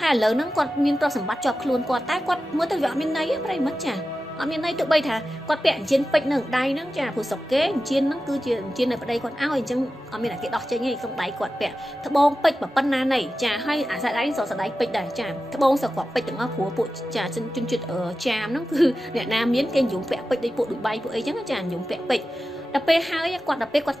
ហើយឥឡូវហ្នឹងគាត់មានទ្រព្យសម្បត្តិជាប់ខ្លួនគាត់តែគាត់មើលទៅវាអត់មានន័យទេប្រិមិត្តចា អត់មានន័យទោះបីថាគាត់ពាក់អញ្ជៀនពេជ្រនៅដៃហ្នឹងចាព្រោះស្រុកគេអញ្ជៀនហ្នឹងគឺជាអញ្ជៀននៅប្តីគាត់ឲ្យអញ្ចឹងអត់មានតែគេដោះចេញទេក្នុងដៃគាត់ពាក់ត្បូងពេជ្រប៉ុណ្ណាណីចាហើយអាសាដៃសក់ស្ដៃពេជ្រដែរចាត្បូងសក់គាត់ពេជ្រទាំងអស់ព្រោះពួកចាជនជាតិចាមហ្នឹងគឺអ្នកណាមានគេនិយមពាក់ពេជ្រដូចពួកដូចបៃពួកអីចឹងចានិយមពាក់ពេជ្រដល់ពេលហើយគាត់ដល់ពេលគាត់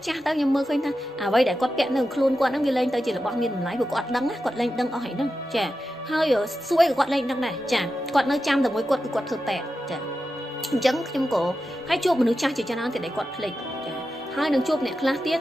ចាស់ទៅខ្ញុំមើលឃើញថាអ្វីដែលគាត់ពាក់នៅខ្លួនគាត់ហ្នឹងវាលែងទៅជារបស់មានតម្លៃព្រោះគាត់ដឹងគាត់លែងដឹងអស់ហើយហ្នឹងចាហើយសួយក៏គាត់លែងដឹងដែរចាគាត់នៅចាំតែមួយគាត់គឺគាត់ធ្វើពេទ្យចា អញ្ចឹងខ្ញុំក៏ហើយជួបមនុស្សចាស់ជាច្រើនទៀតដែលគាត់ភ្លេចចាហើយនឹងជួបអ្នកខ្លះទៀត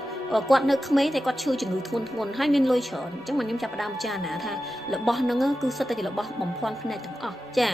គាត់នៅក្មេងតែគាត់ឈឺជំងឺធ្ងន់ធ្ងរហើយមានលុយច្រើនអញ្ចឹងមកខ្ញុំចាប់ផ្ដើមពិចារណាថារបស់ហ្នឹងគឺសិតតែជារបស់បំភាន់ភ្នែកទាំងអស់ចា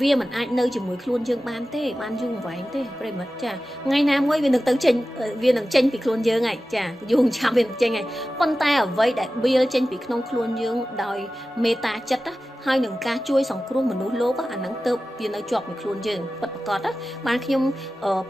វាមិនអាចនៅជាមួយខ្លួនយើងបានទេបានយូរអង្វែងទេប្រិមិត្តចាថ្ងៃណាមួយវានឹងទៅចេញវានឹងចេញពីខ្លួនយើងហើយចាយូរចាំវានឹងចេញហើយប៉ុន្តែអ្វីដែលបៀលចេញពីក្នុងខ្លួនយើងដោយមេត្តាចិត្ត ហើយនឹងការជួយសង្គ្រោះមនុស្សលោកអាហ្នឹងទៅវានៅជាប់មួយខ្លួនយើងពិតប្រាកដណាបានខ្ញុំ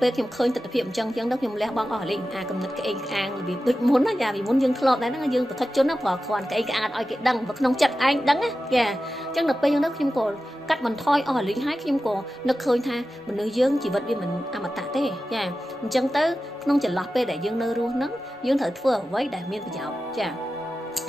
ពេលខ្ញុំឃើញទស្សនវិជ្ជាអញ្ចឹងអញ្ចឹងទៅខ្ញុំលះបង់អស់លេងអាកំណត់ក្អេងក្អាងរបៀបដូចមុនណាយ៉ាពីមុនយើងធ្លាប់ដែរហ្នឹងយើងប្រថុចជនណាព្រោះគ្រាន់ក្អេងក្អាងឲ្យគេដឹងព្រោះក្នុងចិត្តឯងដឹងណាយ៉ាអញ្ចឹងដល់ពេលហ្នឹងខ្ញុំក៏កាត់បន្ថយអស់លេងហើយខ្ញុំក៏នឹកឃើញថាមនុស្សយើងជីវិតវាមិនអមតៈទេចាអញ្ចឹងទៅក្នុងចន្លោះពេលដែលយើងនៅរស់ហ្នឹងយើងត្រូវធ្វើអ្វីដែលមានប្រយោជន៍ចា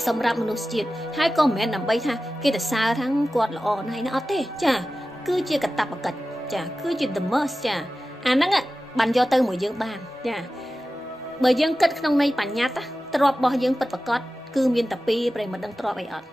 សម្រាប់មនុស្សជាតិហើយក៏មិនមែនដើម្បីថាគេទៅសើថាគាត់ល្អណាស់ណាអត់ទេចា គឺជាកតបកិច្ចចា គឺជា the must ចាអាហ្នឹងបានយកទៅមួយយើងបានចាបើយើងគិតក្នុងន័យបញ្ញត្តិទ្របរបស់យើងពិតប្រកបគឺមានតែពីរប្រិមត្តដឹងទ្របអីអត់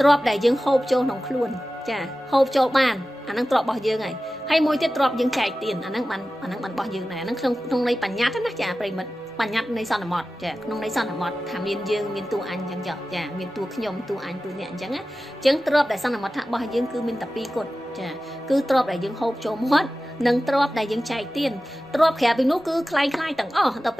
ទ្របដែលយើងហូបចូលក្នុងខ្លួន ចាហូបចូលបានអាហ្នឹងទ្របរបស់យើងហើយហើយមួយទៀតទ្របយើងចែកទៀនអាហ្នឹងបានអាហ្នឹងបានរបស់យើងដែរអាហ្នឹងក្នុងក្នុងន័យបញ្ញត្តិណាចាប្រិមិត្ត បញ្ញត្តិនៃសន្មតចាក្នុងនៃសន្មតថាមានយើងមានតួអញអញ្ចឹងចាមានតួខ្ញុំតួអញតួអ្នកអញ្ចឹងអញ្ចឹងទ្របដែលសន្មតថារបស់យើងគឺមានតែពីរគត់ចាគឺទ្របដែលយើងហូបចូលមាត់និងទ្របដែលយើងចែកទៀនទ្របក្រាបពីនោះគឺคล้ายคล้ายទាំងអស់ដល់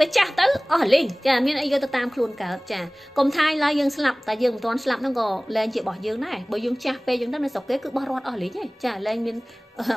ពេលចាស់ទៅអស់លេងចាមានអីយកទៅតាមខ្លួនកើតចាកុំថាឡើយយើងស្លាប់តែយើងមិនទាន់ស្លាប់ហ្នឹងក៏លែងជារបស់យើងដែរបើយើងចាស់ពេកយើងទៅនៅស្រុកគេគឺបោះរត់អស់លេងហើយចាលែងមាន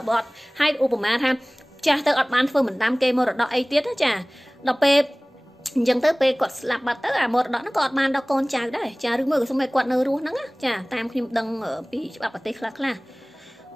បត់ហើយឧបមាថាចាស់ទៅអត់បានធ្វើមិនដាំគេមរតកអីទៀតចាដល់ពេល អញ្ចឹងទៅពេលគាត់ស្លាប់បាត់ទៅអាមរតកហ្នឹងក៏អត់បានដល់កូនចៅដែរចាឬមួយក៏សូម្បីគាត់នៅរស់ហ្នឹងចាតាមខ្ញុំដឹងពីច្បាប់ប្រទេសខ្លះខ្លះ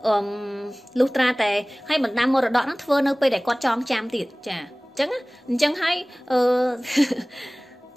អឺលុះត្រាតែឲ្យបណ្ដាំមរតកហ្នឹងធ្វើនៅពេលដែលគាត់ចងចាំទៀតចាអញ្ចឹងអញ្ចឹងហើយអឺ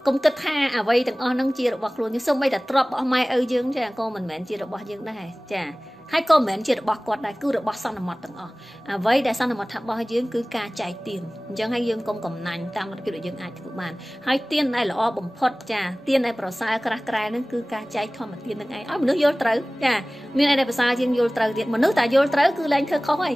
កុំគិតថាអ្វីទាំងអស់ហ្នឹងជារបស់ខ្លួនយើងសូម្បីតែទ្រព្យរបស់ម៉ែឪយើងចាក៏មិនមែនជារបស់យើងដែរចា ហើយក៏មិនមែនជារបស់គាត់ដែរគឺរបស់សន្មតទាំងអស់អ្វីដែលសន្មតថារបស់យើងគឺការចែកទានអញ្ចឹងហើយយើងកុំកំណាញ់តាមរបៀបដែលយើងអាចធ្វើបានហើយទានដែលល្អបំផុតចាទានដែលប្រសើរក្រាស់ក្រែនឹងគឺការចែកធម្មទាននឹងឯងឲ្យមនុស្សយល់ត្រូវចាមានអីដែលប្រសើរជាងយល់ត្រូវទៀតមនុស្សតែយល់ត្រូវគឺលែងធ្វើខុសហើយ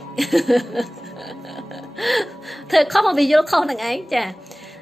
ធ្វើខុសមកវាយល់ខុសនឹងឯងចា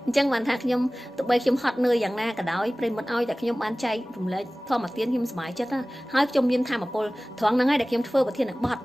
អញ្ចឹងបានថាខ្ញុំទោះបីខ្ញុំហត់នឿយយ៉ាងណាក៏ដោយប្រិមិត្តឲ្យតែខ្ញុំបានចែករំលែកធម្មទានខ្ញុំសប្បាយចិត្តណាហើយខ្ញុំមានធម៌ពលត្រង់ហ្នឹងហើយដែលខ្ញុំធ្វើប្រធានបទ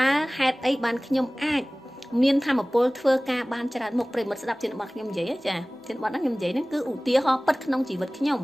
តើហេតុអីបានខ្ញុំអាចមានធម៌ពលធ្វើការបានច្រើនមុខប្រិមិត្តស្ដាប់ជារបស់ខ្ញុំនិយាយចាជាបទហ្នឹងខ្ញុំនិយាយហ្នឹងគឺឧទាហរណ៍ពិតក្នុងជីវិតខ្ញុំ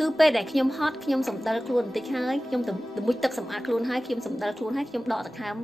គឺពេលដែលខ្ញុំហត់ខ្ញុំសំដិលខ្លួនបន្តិចហើយខ្ញុំទៅមុជទឹកសម្អាតខ្លួនហើយខ្ញុំសំដិលខ្លួនហើយខ្ញុំដកដង្ហើម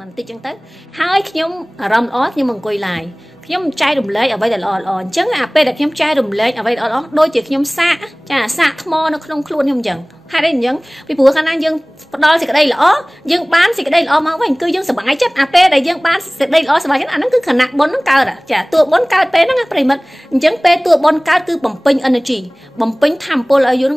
បន្តិចចឹងទៅហើយខ្ញុំអារម្មណ៍ល្អខ្ញុំអង្គុយឡាយខ្ញុំចែករំលែកអ្វីដែលល្អល្អអញ្ចឹងអាពេលដែលខ្ញុំចែករំលែកអ្វីល្អល្អដូចជាខ្ញុំសាកចាសាកថ្មនៅក្នុងខ្លួនខ្ញុំអញ្ចឹងហេតុអីអញ្ចឹងពីព្រោះកាលណាយើងផ្ដល់សេចក្តីល្អយើងបានសេចក្តីល្អមកវិញគឺយើងសប្បាយចិត្តអាពេលដែលយើងបានសេចក្តីល្អសប្បាយចិត្តអាហ្នឹងគឺខណៈបុណ្យហ្នឹងកើតចាតួបុណ្យកើតពេលហ្នឹងប្រិមិត្តអញ្ចឹងពេលតួបុណ្យកើតគឺបំពេញ energy បំពេញធម៌ពលឲ្យយើង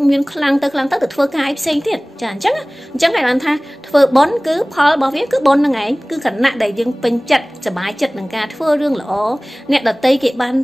មានខ្លាំងទៅខ្លាំងទៅទៅធ្វើការអីផ្សេងទៀតចាអញ្ចឹងអញ្ចឹងគេបានថាធ្វើបុណ្យគឺផលរបស់វាគឺបុណ្យហ្នឹងឯងគឺខណៈដែលយើងពេញចិត្តសប្បាយចិត្តនឹងការធ្វើរឿងល្អអ្នកដតីគេបាន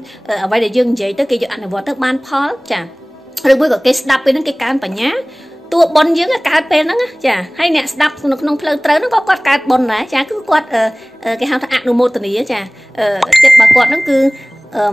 អ្វីដែលយើងនិយាយទៅគេយកអនុវត្តទៅបានផលចាឬមួយក៏គេស្ដាប់ពេលហ្នឹងគេកើនបញ្ញា តួប៉ុនយើងកើតពេលហ្នឹងចាហើយអ្នកស្ដាប់នៅក្នុងផ្លូវត្រូវហ្នឹងក៏គាត់កើតប៉ុនដែរចាគឺគាត់គេហៅថាអនុមោទនីចាចិត្តរបស់គាត់ហ្នឹងគឺអឺ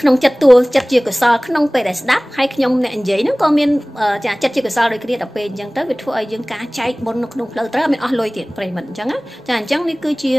ក្នុងចិត្តតួចិត្តជាកុសលក្នុងពេលដែលស្ដាប់ហើយខ្ញុំអ្នកនិយាយហ្នឹងក៏មានចាចិត្តជាកុសលដូចគ្នាដល់ពេលអញ្ចឹងទៅវាធ្វើឲ្យយើងការចែកបុណ្យនៅក្នុងផ្លូវត្រូវមានអស់លុយទៀតប្រិមិត្តអញ្ចឹងចាអញ្ចឹងនេះគឺជា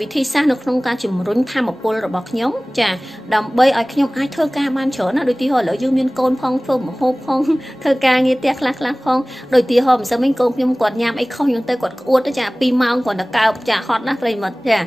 វិធីសាស្ត្រនៅក្នុងការជំរុញធម៌ពលរបស់ខ្ញុំចាដើម្បីឲ្យខ្ញុំអាចធ្វើការបានច្រើនណាដូចទីហោឥឡូវយើងមានកូនផងធ្វើមហូបផងធ្វើការងារផ្ទះខ្លះខ្លះផងដូចទីហោមិនសឹងមិញកូនខ្ញុំគាត់ញ៉ាំអីខុសយ៉ាងទៅគាត់ក្អួតទៅចា2ម៉ោងគាត់ទៅកើបចាហត់ណាប្រិមិត្តចា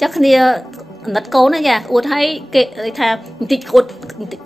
ចាគ្នា អាណិតកូនណាយ៉ាអួតឲ្យគេថាបន្តិចអួត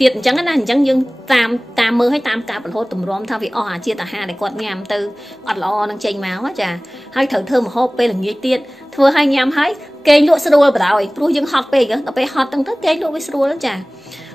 ទៀតអញ្ចឹងណាអញ្ចឹងយើងតាមតាមមើលឲ្យតាមការបន្លត់តម្រាំថាវាអស់អាជាតិអាហារដែលគាត់ញ៉ាំទៅអត់ល្អនឹងចេញមកចាហើយត្រូវធ្វើម្ហូបពេលល្ងាចទៀតធ្វើឲ្យញ៉ាំហើយគេងលក់ស្រួលបដ ாய் ព្រោះយើងហត់ពេកដល់ពេលហត់ទាំងទៅគេងលក់វាស្រួលចា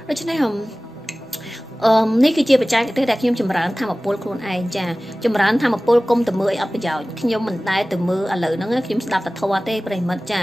ដូច្នេះអឺនេះគឺជាបច្ចេកទេសដែលខ្ញុំចម្រើនធម៌ពលខ្លួនឯងចាចម្រើនធម៌ពលគុំទៅមើលឲ្យអត់ប្រយោជន៍ខ្ញុំមិនដែលទៅមើលឥឡូវហ្នឹងខ្ញុំស្ដាប់តែធម៌ទេប្រិមិត្តចា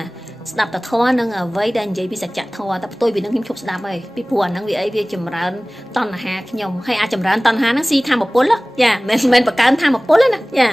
ស្ដាប់តែធម៌នឹងអ្វីដែលនិយាយពីសច្ចធម៌តែផ្ទុយពីនឹងខ្ញុំឈប់ស្ដាប់ហើយពីព្រោះអាហ្នឹងវាអីវាចម្រើនតណ្ហាខ្ញុំហើយអាចចម្រើនតណ្ហាហ្នឹងស៊ីធម៌ពលចាមិនមែនបង្កើនធម៌ពលទេណាចា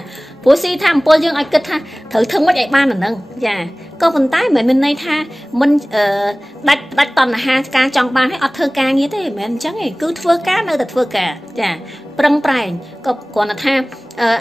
ព្រោះស៊ីធម៌ពលយើងឲ្យគិតថាត្រូវធ្វើម៉េចឲ្យបានអាហ្នឹងចាក៏ប៉ុន្តែមិនមានន័យថាមិនដាច់ដាច់តណ្ហាការចង់បានឲ្យអត់ធ្វើការងារទេមិនមែនអញ្ចឹងទេគឺធ្វើការនៅតែធ្វើការចា ប្រឹងប្រែងក៏គ្រាន់តែថា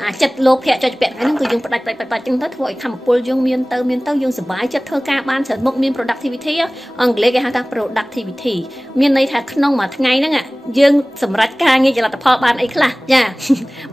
អាចិត្តលោភៈចុចពាក់ហ្នឹងគឺយើងផ្ដាច់ផ្ដាច់ផ្ដាច់ចឹងទៅធ្វើឲ្យធម្មពលយើងមានទៅមានទៅយើងសុបាយចិត្តធ្វើការបានច្រើនមុខមាន productivity អង់គ្លេសគេហៅថា productivity មានន័យថាក្នុងមួយថ្ងៃហ្នឹងយើងសម្រេចការងារចលនាផលបានអីខ្លះចា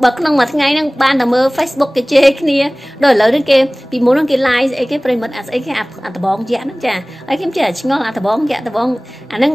បើក្នុងមួយថ្ងៃហ្នឹងបានតែមើល Facebook គេជេរគ្នាដល់ឥឡូវនេះគេពីមុនហ្នឹងគេ live អីគេប្រិមិត្តអាស្អីគេអាដបងយៈហ្នឹងចាហើយខ្ញុំចេះឆ្ងល់អាដបងយៈដបងអាហ្នឹង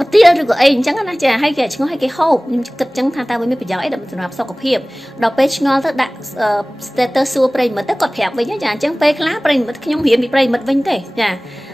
ប្រទាលឬក៏អីអញ្ចឹងណាចាហើយគេឆ្ងល់ហើយគេហូបខ្ញុំគិតអញ្ចឹងថាតើវាមានប្រយោជន៍អីសម្រាប់សុខភាពដល់ពេលឆ្ងល់ទៅដាក់ status សួរប្រិមិត្តទៅគាត់ប្រាប់វិញចាអញ្ចឹងពេលខ្លះប្រិមិត្តខ្ញុំរៀនពីប្រិមិត្តវិញទេចា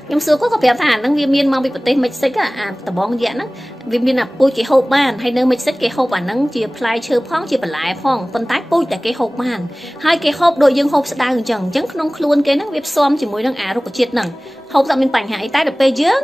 ខ្ញុំសួរគាត់ក៏ប្រាប់ថាអាហ្នឹងវាមានមកពីប្រទេសមិចស៊ិកអាដបងយៈហ្នឹងវាមានអាពូជគេហូបបានហើយនៅមិចស៊ិកគេហូបអាហ្នឹងជាផ្លែឈើផងជាបន្លែផងប៉ុន្តែពូជតែគេហូបបានហើយគេហូបដូចយើងហូបស្ដៅអញ្ចឹងអញ្ចឹងក្នុងខ្លួនគេហ្នឹងវាផ្សំជាមួយនឹងអារុក្ខជាតិហ្នឹងហូបតែមានបញ្ហាអីតែដល់ពេលយើង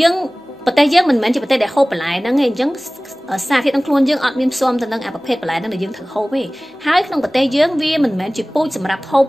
យើង ប្រទេសយើងមិនមែនជាប្រទេសដែលហូបបន្លែហ្នឹងទេអញ្ចឹងសារធាតុក្នុងខ្លួនយើងអត់មានផ្សំទៅនឹងអាប្រភេទបន្លែហ្នឹងដែលយើងត្រូវហូបទេហើយក្នុងប្រទេសយើងវាមិនមែនជាពូជសម្រាប់ហូប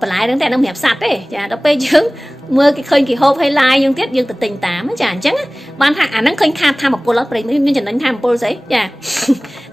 បន្លែហ្នឹងតែនឹងសម្រាប់សត្វទេចាដល់ពេលយើងមើលគេឃើញគេហូបហើយឡាយយើងទៀតយើងទៅទិញតាមចាអញ្ចឹងបានថាអាហ្នឹងឃើញខាតធម្មពលអត់ប្រេងមានចំណេញធម្មពលស្អីចា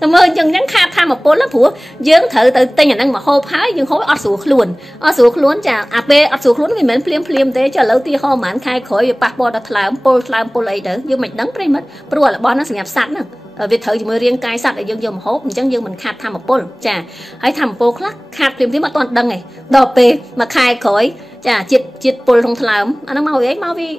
តែមើលអញ្ចឹងអញ្ចឹងខាតធម្មពលព្រោះយើងត្រូវទៅទិញអាហ្នឹងមកហូបហើយយើងហូបអត់ស្រួលខ្លួនអត់ស្រួលខ្លួនចាអាពេលអត់ស្រួលខ្លួនវាមិនមែនភ្លាមភ្លាមទេចាឥឡូវទីហោប្រហែលខែក្រោយវាប៉ះពាល់ដល់ថ្លើមពុលថ្លើមពុលអីទៅយើងមិនដឹងប្រិមិត្តព្រោះរបស់ហ្នឹងសម្រាប់សត្វហ្នឹងវាត្រូវជាមួយរាងកាយសត្វដែលយើងយកមកហូបអញ្ចឹងយើងមិនខាតធម្មពលចាហើយធម្មពលខ្លះខាតភ្លាមភ្លាមអត់ទាន់ដឹងទេដល់ពេលមួយខែក្រោយចាជាតិជាតិពុលក្នុងថ្លើមអាហ្នឹងមកវិញមកវា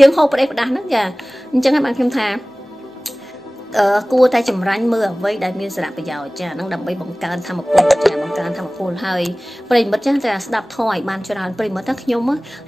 យើងហូបប្រេះប្រដាស់ហ្នឹងចាអញ្ចឹងហើយបានខ្ញុំថាអឺ គួរតែចម្រាញ់មើលអ្វីដែលមានសារៈប្រយោជន៍ចាហ្នឹងដើម្បីបង្កើនធម៌ពលចាបង្កើនធម៌ពលហើយប្រិមិត្តចាតែស្ដាប់ធម៌ឲ្យបានច្រើនប្រិមិត្តថាខ្ញុំ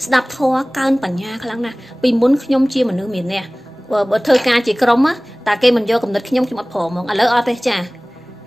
ស្ដាប់ធម៌កើនបញ្ញាខ្លាំងណាស់ពីមុនខ្ញុំជាមនុស្សមានអ្នកបើធ្វើការជាក្រុមតាគេមិនយកកំណត់ខ្ញុំខ្ញុំអត់ព្រមហ្មងឥឡូវអត់ទេចា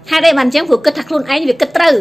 ហេតុអីបានអញ្ចឹងព្រោះគិតថាខ្លួនឯងវាគិតត្រូវ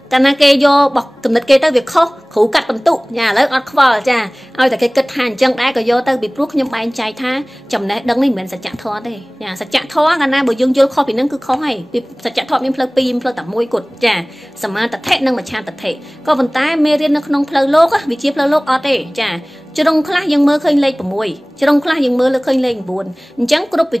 កាលណាគេយកបោះកំណត់គេទៅវាខុស គ្រូកាត់បន្ទុកចាឥឡូវអត់ខ្វល់ចាឲ្យតែគេគិតថាអញ្ចឹងដែរក៏យកទៅពីព្រោះខ្ញុំបែងចែកថាចំណេះដឹងនេះមិនមែនសច្ចធម៌ទេចាសច្ចធម៌កាលណាបើយើងយល់ខុសពីនឹងគឺខុសហើយពីសច្ចធម៌មានផ្លូវពីរផ្លូវតែមួយគត់ចាសមាតថៈនិងមច្ឆាតថៈក៏ប៉ុន្តែមេរៀននៅក្នុងផ្លូវលោកវិជាផ្លូវលោកអត់ទេចាជ្រុងខ្លះយើងមើលឃើញលេខ6ជ្រុងខ្លះយើងមើលលើឃើញលេខ9អញ្ចឹងគ្រប់វិ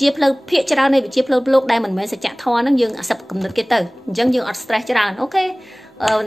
ជាផ្លូវភាកច្រើននៃវិជាផ្លូវលោកដែលមិនមែនសច្ចធម៌ហ្នឹងយើងអាសឹបកំណត់គេទៅអញ្ចឹងយើងអត់ stress ច្រើនអូខេ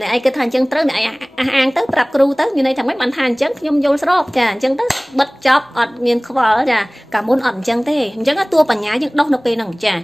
អ្នកឯងគិតថាអញ្ចឹងត្រូវអ្នកឯងអះអាងទៅប្រាប់គ្រូទៅមានន័យថាម៉េចបានថាអញ្ចឹងខ្ញុំយល់ស្របចាអញ្ចឹងទៅបិទចប់អត់មានខ្វល់ចាកាលមុនអត់អញ្ចឹងទេអញ្ចឹងតួបញ្ញាយើងដោះនៅពេលហ្នឹងចា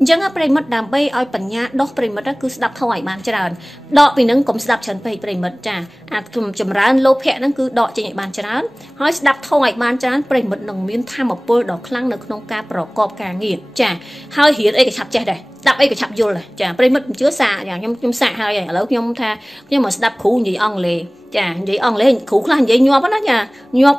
អញ្ចឹងប្រិមិត្តដើម្បីឲ្យបញ្ញាដោះប្រិមិត្តគឺស្ដាប់ធម៌ឲ្យបានច្រើនដកពីហ្នឹងកុំស្ដាប់ច្រើនពេកប្រិមិត្តចាអាចចម្រើនលោភៈហ្នឹងគឺដកចេញឲ្យបានច្រើនហើយស្ដាប់ធម៌ឲ្យបានច្រើនប្រិមិត្តនឹងមានធម៌ពលដ៏ខ្លាំងនៅក្នុងការប្រកបការងារចាហើយរៀនអីក៏ឆាប់ចេះដែរស្ដាប់អីក៏ឆាប់យល់ដែរចាប្រិមិត្តមិនជឿសាខ្ញុំខ្ញុំសាហើយឥឡូវខ្ញុំថាខ្ញុំមកស្ដាប់គ្រូនិយាយអង់គ្លេស ចានិយាយអង់គ្លេសគ្រូខ្លះនិយាយញាប់ណាចាញាប់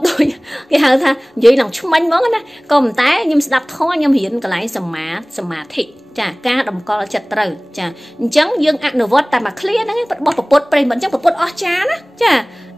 ដូចគេហៅថានិយាយឡើងឆ្មាញ់ហ្មងណាក៏ប៉ុន្តែខ្ញុំស្ដាប់ធម៌ខ្ញុំរៀនកន្លែងសមាសមាធិចាការតម្កល់ចិត្តត្រូវចាអញ្ចឹងយើងអនុវត្តតែមួយឃ្លាហ្នឹងរបស់ប្រពុតប្រិមិត្តអញ្ចឹងប្រពុតអស់ចាណាចា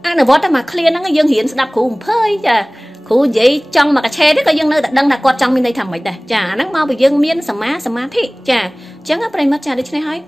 អនុវត្តតែមួយឃ្លាហ្នឹងយើងរៀនស្ដាប់គ្រូអំភើយចាគ្រូនិយាយចង់មកកឆេទេក៏យើងនៅតែដឹងថាគាត់ចង់មានន័យថាម៉េចដែរចាអាហ្នឹងមកពីយើងមានសមាសមាធិចាអញ្ចឹងប្រិមិត្តចាដូច្នេះហើយ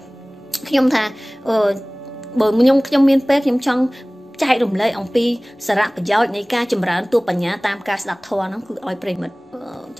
ខ្ញុំថាអឺបើខ្ញុំខ្ញុំមានពេលខ្ញុំចង់ ចែករំលែកអំពីសារៈប្រយោជន៍នៃការចម្រើនទូបញ្ញាតាមការស្ដាប់ធម៌ហ្នឹងគឺឲ្យប្រិមិត្ត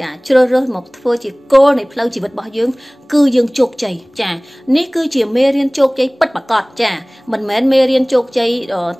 ចាជ្រើសរើសមកធ្វើជាគោលនៃផ្លូវជីវិតរបស់យើង គឺយើងជោគជ័យចានេះគឺជាមេរៀនជោគជ័យពិតប្រាកដចាមិនមែនមេរៀនជោគជ័យ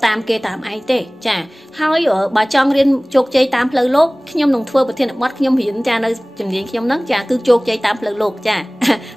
តាមគេតាមឯងទេចាហើយបើចង់រៀនជោគជ័យតាមផ្លូវលោកខ្ញុំនឹងធ្វើប្រធានបទខ្ញុំរៀនចានៅជំនាញខ្ញុំហ្នឹងចាគឺជោគជ័យតាមផ្លូវលោកចា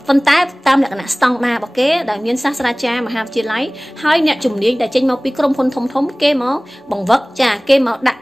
ប៉ុន្តែតាមលក្ខណៈស្តង់ដាររបស់គេដែលមានសាស្ត្រាចារ្យមហាវិទ្យាល័យហើយអ្នកជំនាញដែលចេញមកពីក្រុមហ៊ុនធំធំគេមកបង្វឹកចាគេមកដាក់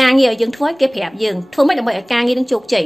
ការងារឲ្យយើងធ្វើគេប្រាប់យើងធ្វើម៉េចដើម្បីឲ្យការងារនឹងជោគជ័យ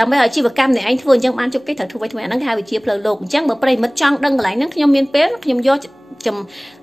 ដើម្បីឲ្យជីវកម្មនៃឯងធ្វើអញ្ចឹងបានជោគជ័យត្រូវធ្វើធ្វើអាហ្នឹងគេហៅវិជាផ្លូវលោកអញ្ចឹងបើប្រិមិត្តចង់ដឹងកន្លែងហ្នឹងខ្ញុំមានពេលខ្ញុំយកចំ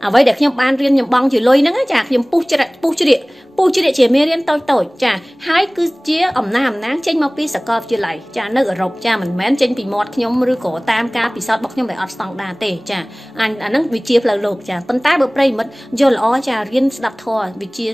អ្វីដែលខ្ញុំបានរៀនខ្ញុំបងជាលុយហ្នឹងចាខ្ញុំពុះច្រាក់ពុះជ្រៀកពុះជ្រៀកជាមេរៀនតូចតូចចាហើយគឺជាអំណាចអំណាងចេញមកពីសាកលវិទ្យាល័យចានៅអឺរ៉ុបចាមិនមែនចេញពីមាត់ខ្ញុំឬក៏តាមការពិសោធន៍របស់ខ្ញុំដែលអត់ស្តង់ដារទេចាអាហ្នឹងវិជាផ្លូវលោកចាប៉ុន្តែបើប្រិមិត្តយល់ល្អចារៀនស្ដាប់ធម៌វិជា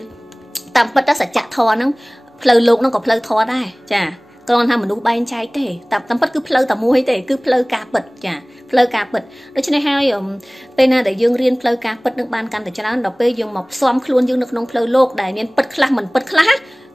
តាមពិតទៅសច្ចធម៌ហ្នឹងផ្លូវលោកហ្នឹងក៏ផ្លូវធម៌ដែរចាគ្រាន់ថាមនុស្សបែងចែកទេតែតាមពិតគឺផ្លូវតែមួយទេគឺផ្លូវការពិតចាផ្លូវការពិតដូច្នេះហើយពេលណាដែលយើងរៀនផ្លូវការពិតនឹងបានកាន់តែច្រើនដល់ពេលយើងមកផ្សំខ្លួនយើងនៅក្នុងផ្លូវលោកដែលមានពិតខ្លះមិនពិតខ្លះ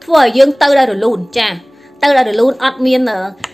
ធ្វើឲ្យយើងទៅដល់រលូនចាទៅដល់រលូនអត់មាន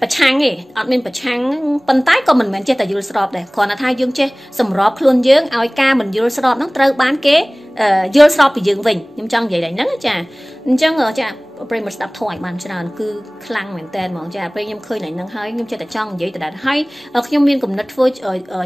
ប្រឆាំងទេអត់មានប្រឆាំងប៉ុន្តែក៏មិនមែនចេះតែយល់ស្របដែរគ្រាន់តែថាយើងចេះសម្របខ្លួនយើងឲ្យការមិនយល់ស្របហ្នឹងត្រូវបានគេ យល់ស្របពីយើងវិញខ្ញុំចង់និយាយតែហ្នឹងចាអញ្ចឹងចា ប្រិមស្ដាប់ធម៌ឲ្យបានច្រើនគឺខ្លាំងមែនតើហ្មងចាពេលខ្ញុំឃើញហ្នឹងហើយខ្ញុំចិត្តតែចង់និយាយទៅដែរហើយខ្ញុំមានគំនិតធ្វើ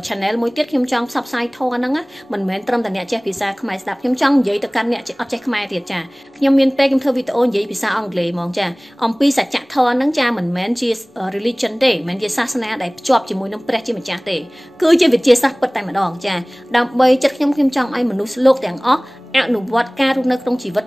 channel មួយទៀតខ្ញុំចង់ផ្សព្វផ្សាយធម៌ហ្នឹងមិនមែនត្រឹមតែអ្នកចេះភាសាខ្មែរស្ដាប់ខ្ញុំចង់និយាយទៅកាន់អ្នកអត់ចេះខ្មែរទៀតចាខ្ញុំមានពេលខ្ញុំធ្វើវីដេអូនិយាយភាសាអង់គ្លេសហ្មងចាអំពីសច្ចធម៌ហ្នឹងចាមិនមែនជា religion ទេមិនមែនជាសាសនាដែលភ្ជាប់ជាមួយនឹងព្រះជាម្ចាស់ទេគឺជាវិទ្យាសាស្ត្រពិតតែម្ដងចាដើម្បីចិត្តខ្ញុំខ្ញុំចង់ឲ្យមនុស្សលោកទាំងអស់អនុវត្តការរស់នៅក្នុងជីវិត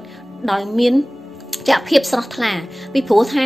ដោយមាន ចាក់ភាពស្រស់ថ្លាពីព្រោះថា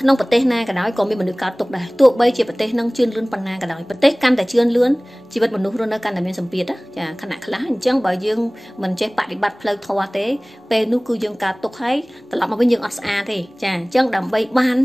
ក្នុងប្រទេសណាក៏ដោយក៏មានមនុស្សកើតទុកដែរទោះបីជាប្រទេសនឹងជឿនលឿនប៉ុណ្ណាក៏ដោយប្រទេសកាន់តែជឿនលឿនជីវិតមនុស្សរស់នៅកាន់តែមានសម្ពាធចាខណៈខ្លះអញ្ចឹងបើយើងមិនចេះបប្រតិបត្តិផ្លូវធម៌ទេពេលនោះគឺយើងកើតទុកហើយត្រឡប់មកវិញយើងអត់ស្អាតទេចាអញ្ចឹងដើម្បីបាន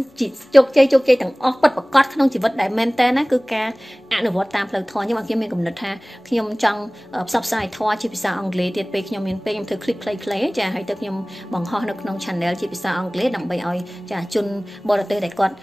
ជោគជ័យជោគជ័យទាំងអស់ពិតប្រាកដក្នុងជីវិតដែលមែនតើណាគឺការអនុវត្តតាមផ្លូវធម៌ខ្ញុំអត់ខ្ញុំមានកំណត់ថាខ្ញុំចង់ផ្សព្វផ្សាយធម៌ជាភាសាអង់គ្លេសទៀតពេលខ្ញុំមានពេលខ្ញុំធ្វើ clip play play ចាហើយទៅខ្ញុំបង្ហោះនៅក្នុង channel ជាភាសាអង់គ្លេសដើម្បីឲ្យចាជនបរទេសដែលគាត់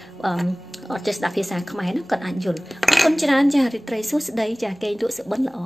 អត់ចេះស្ដាប់ភាសាខ្មែរហ្នឹងគាត់អាចយល់អរគុណច្រើនចារីត្រីសួស្ដីចាកេងលក់សុបិនល្អ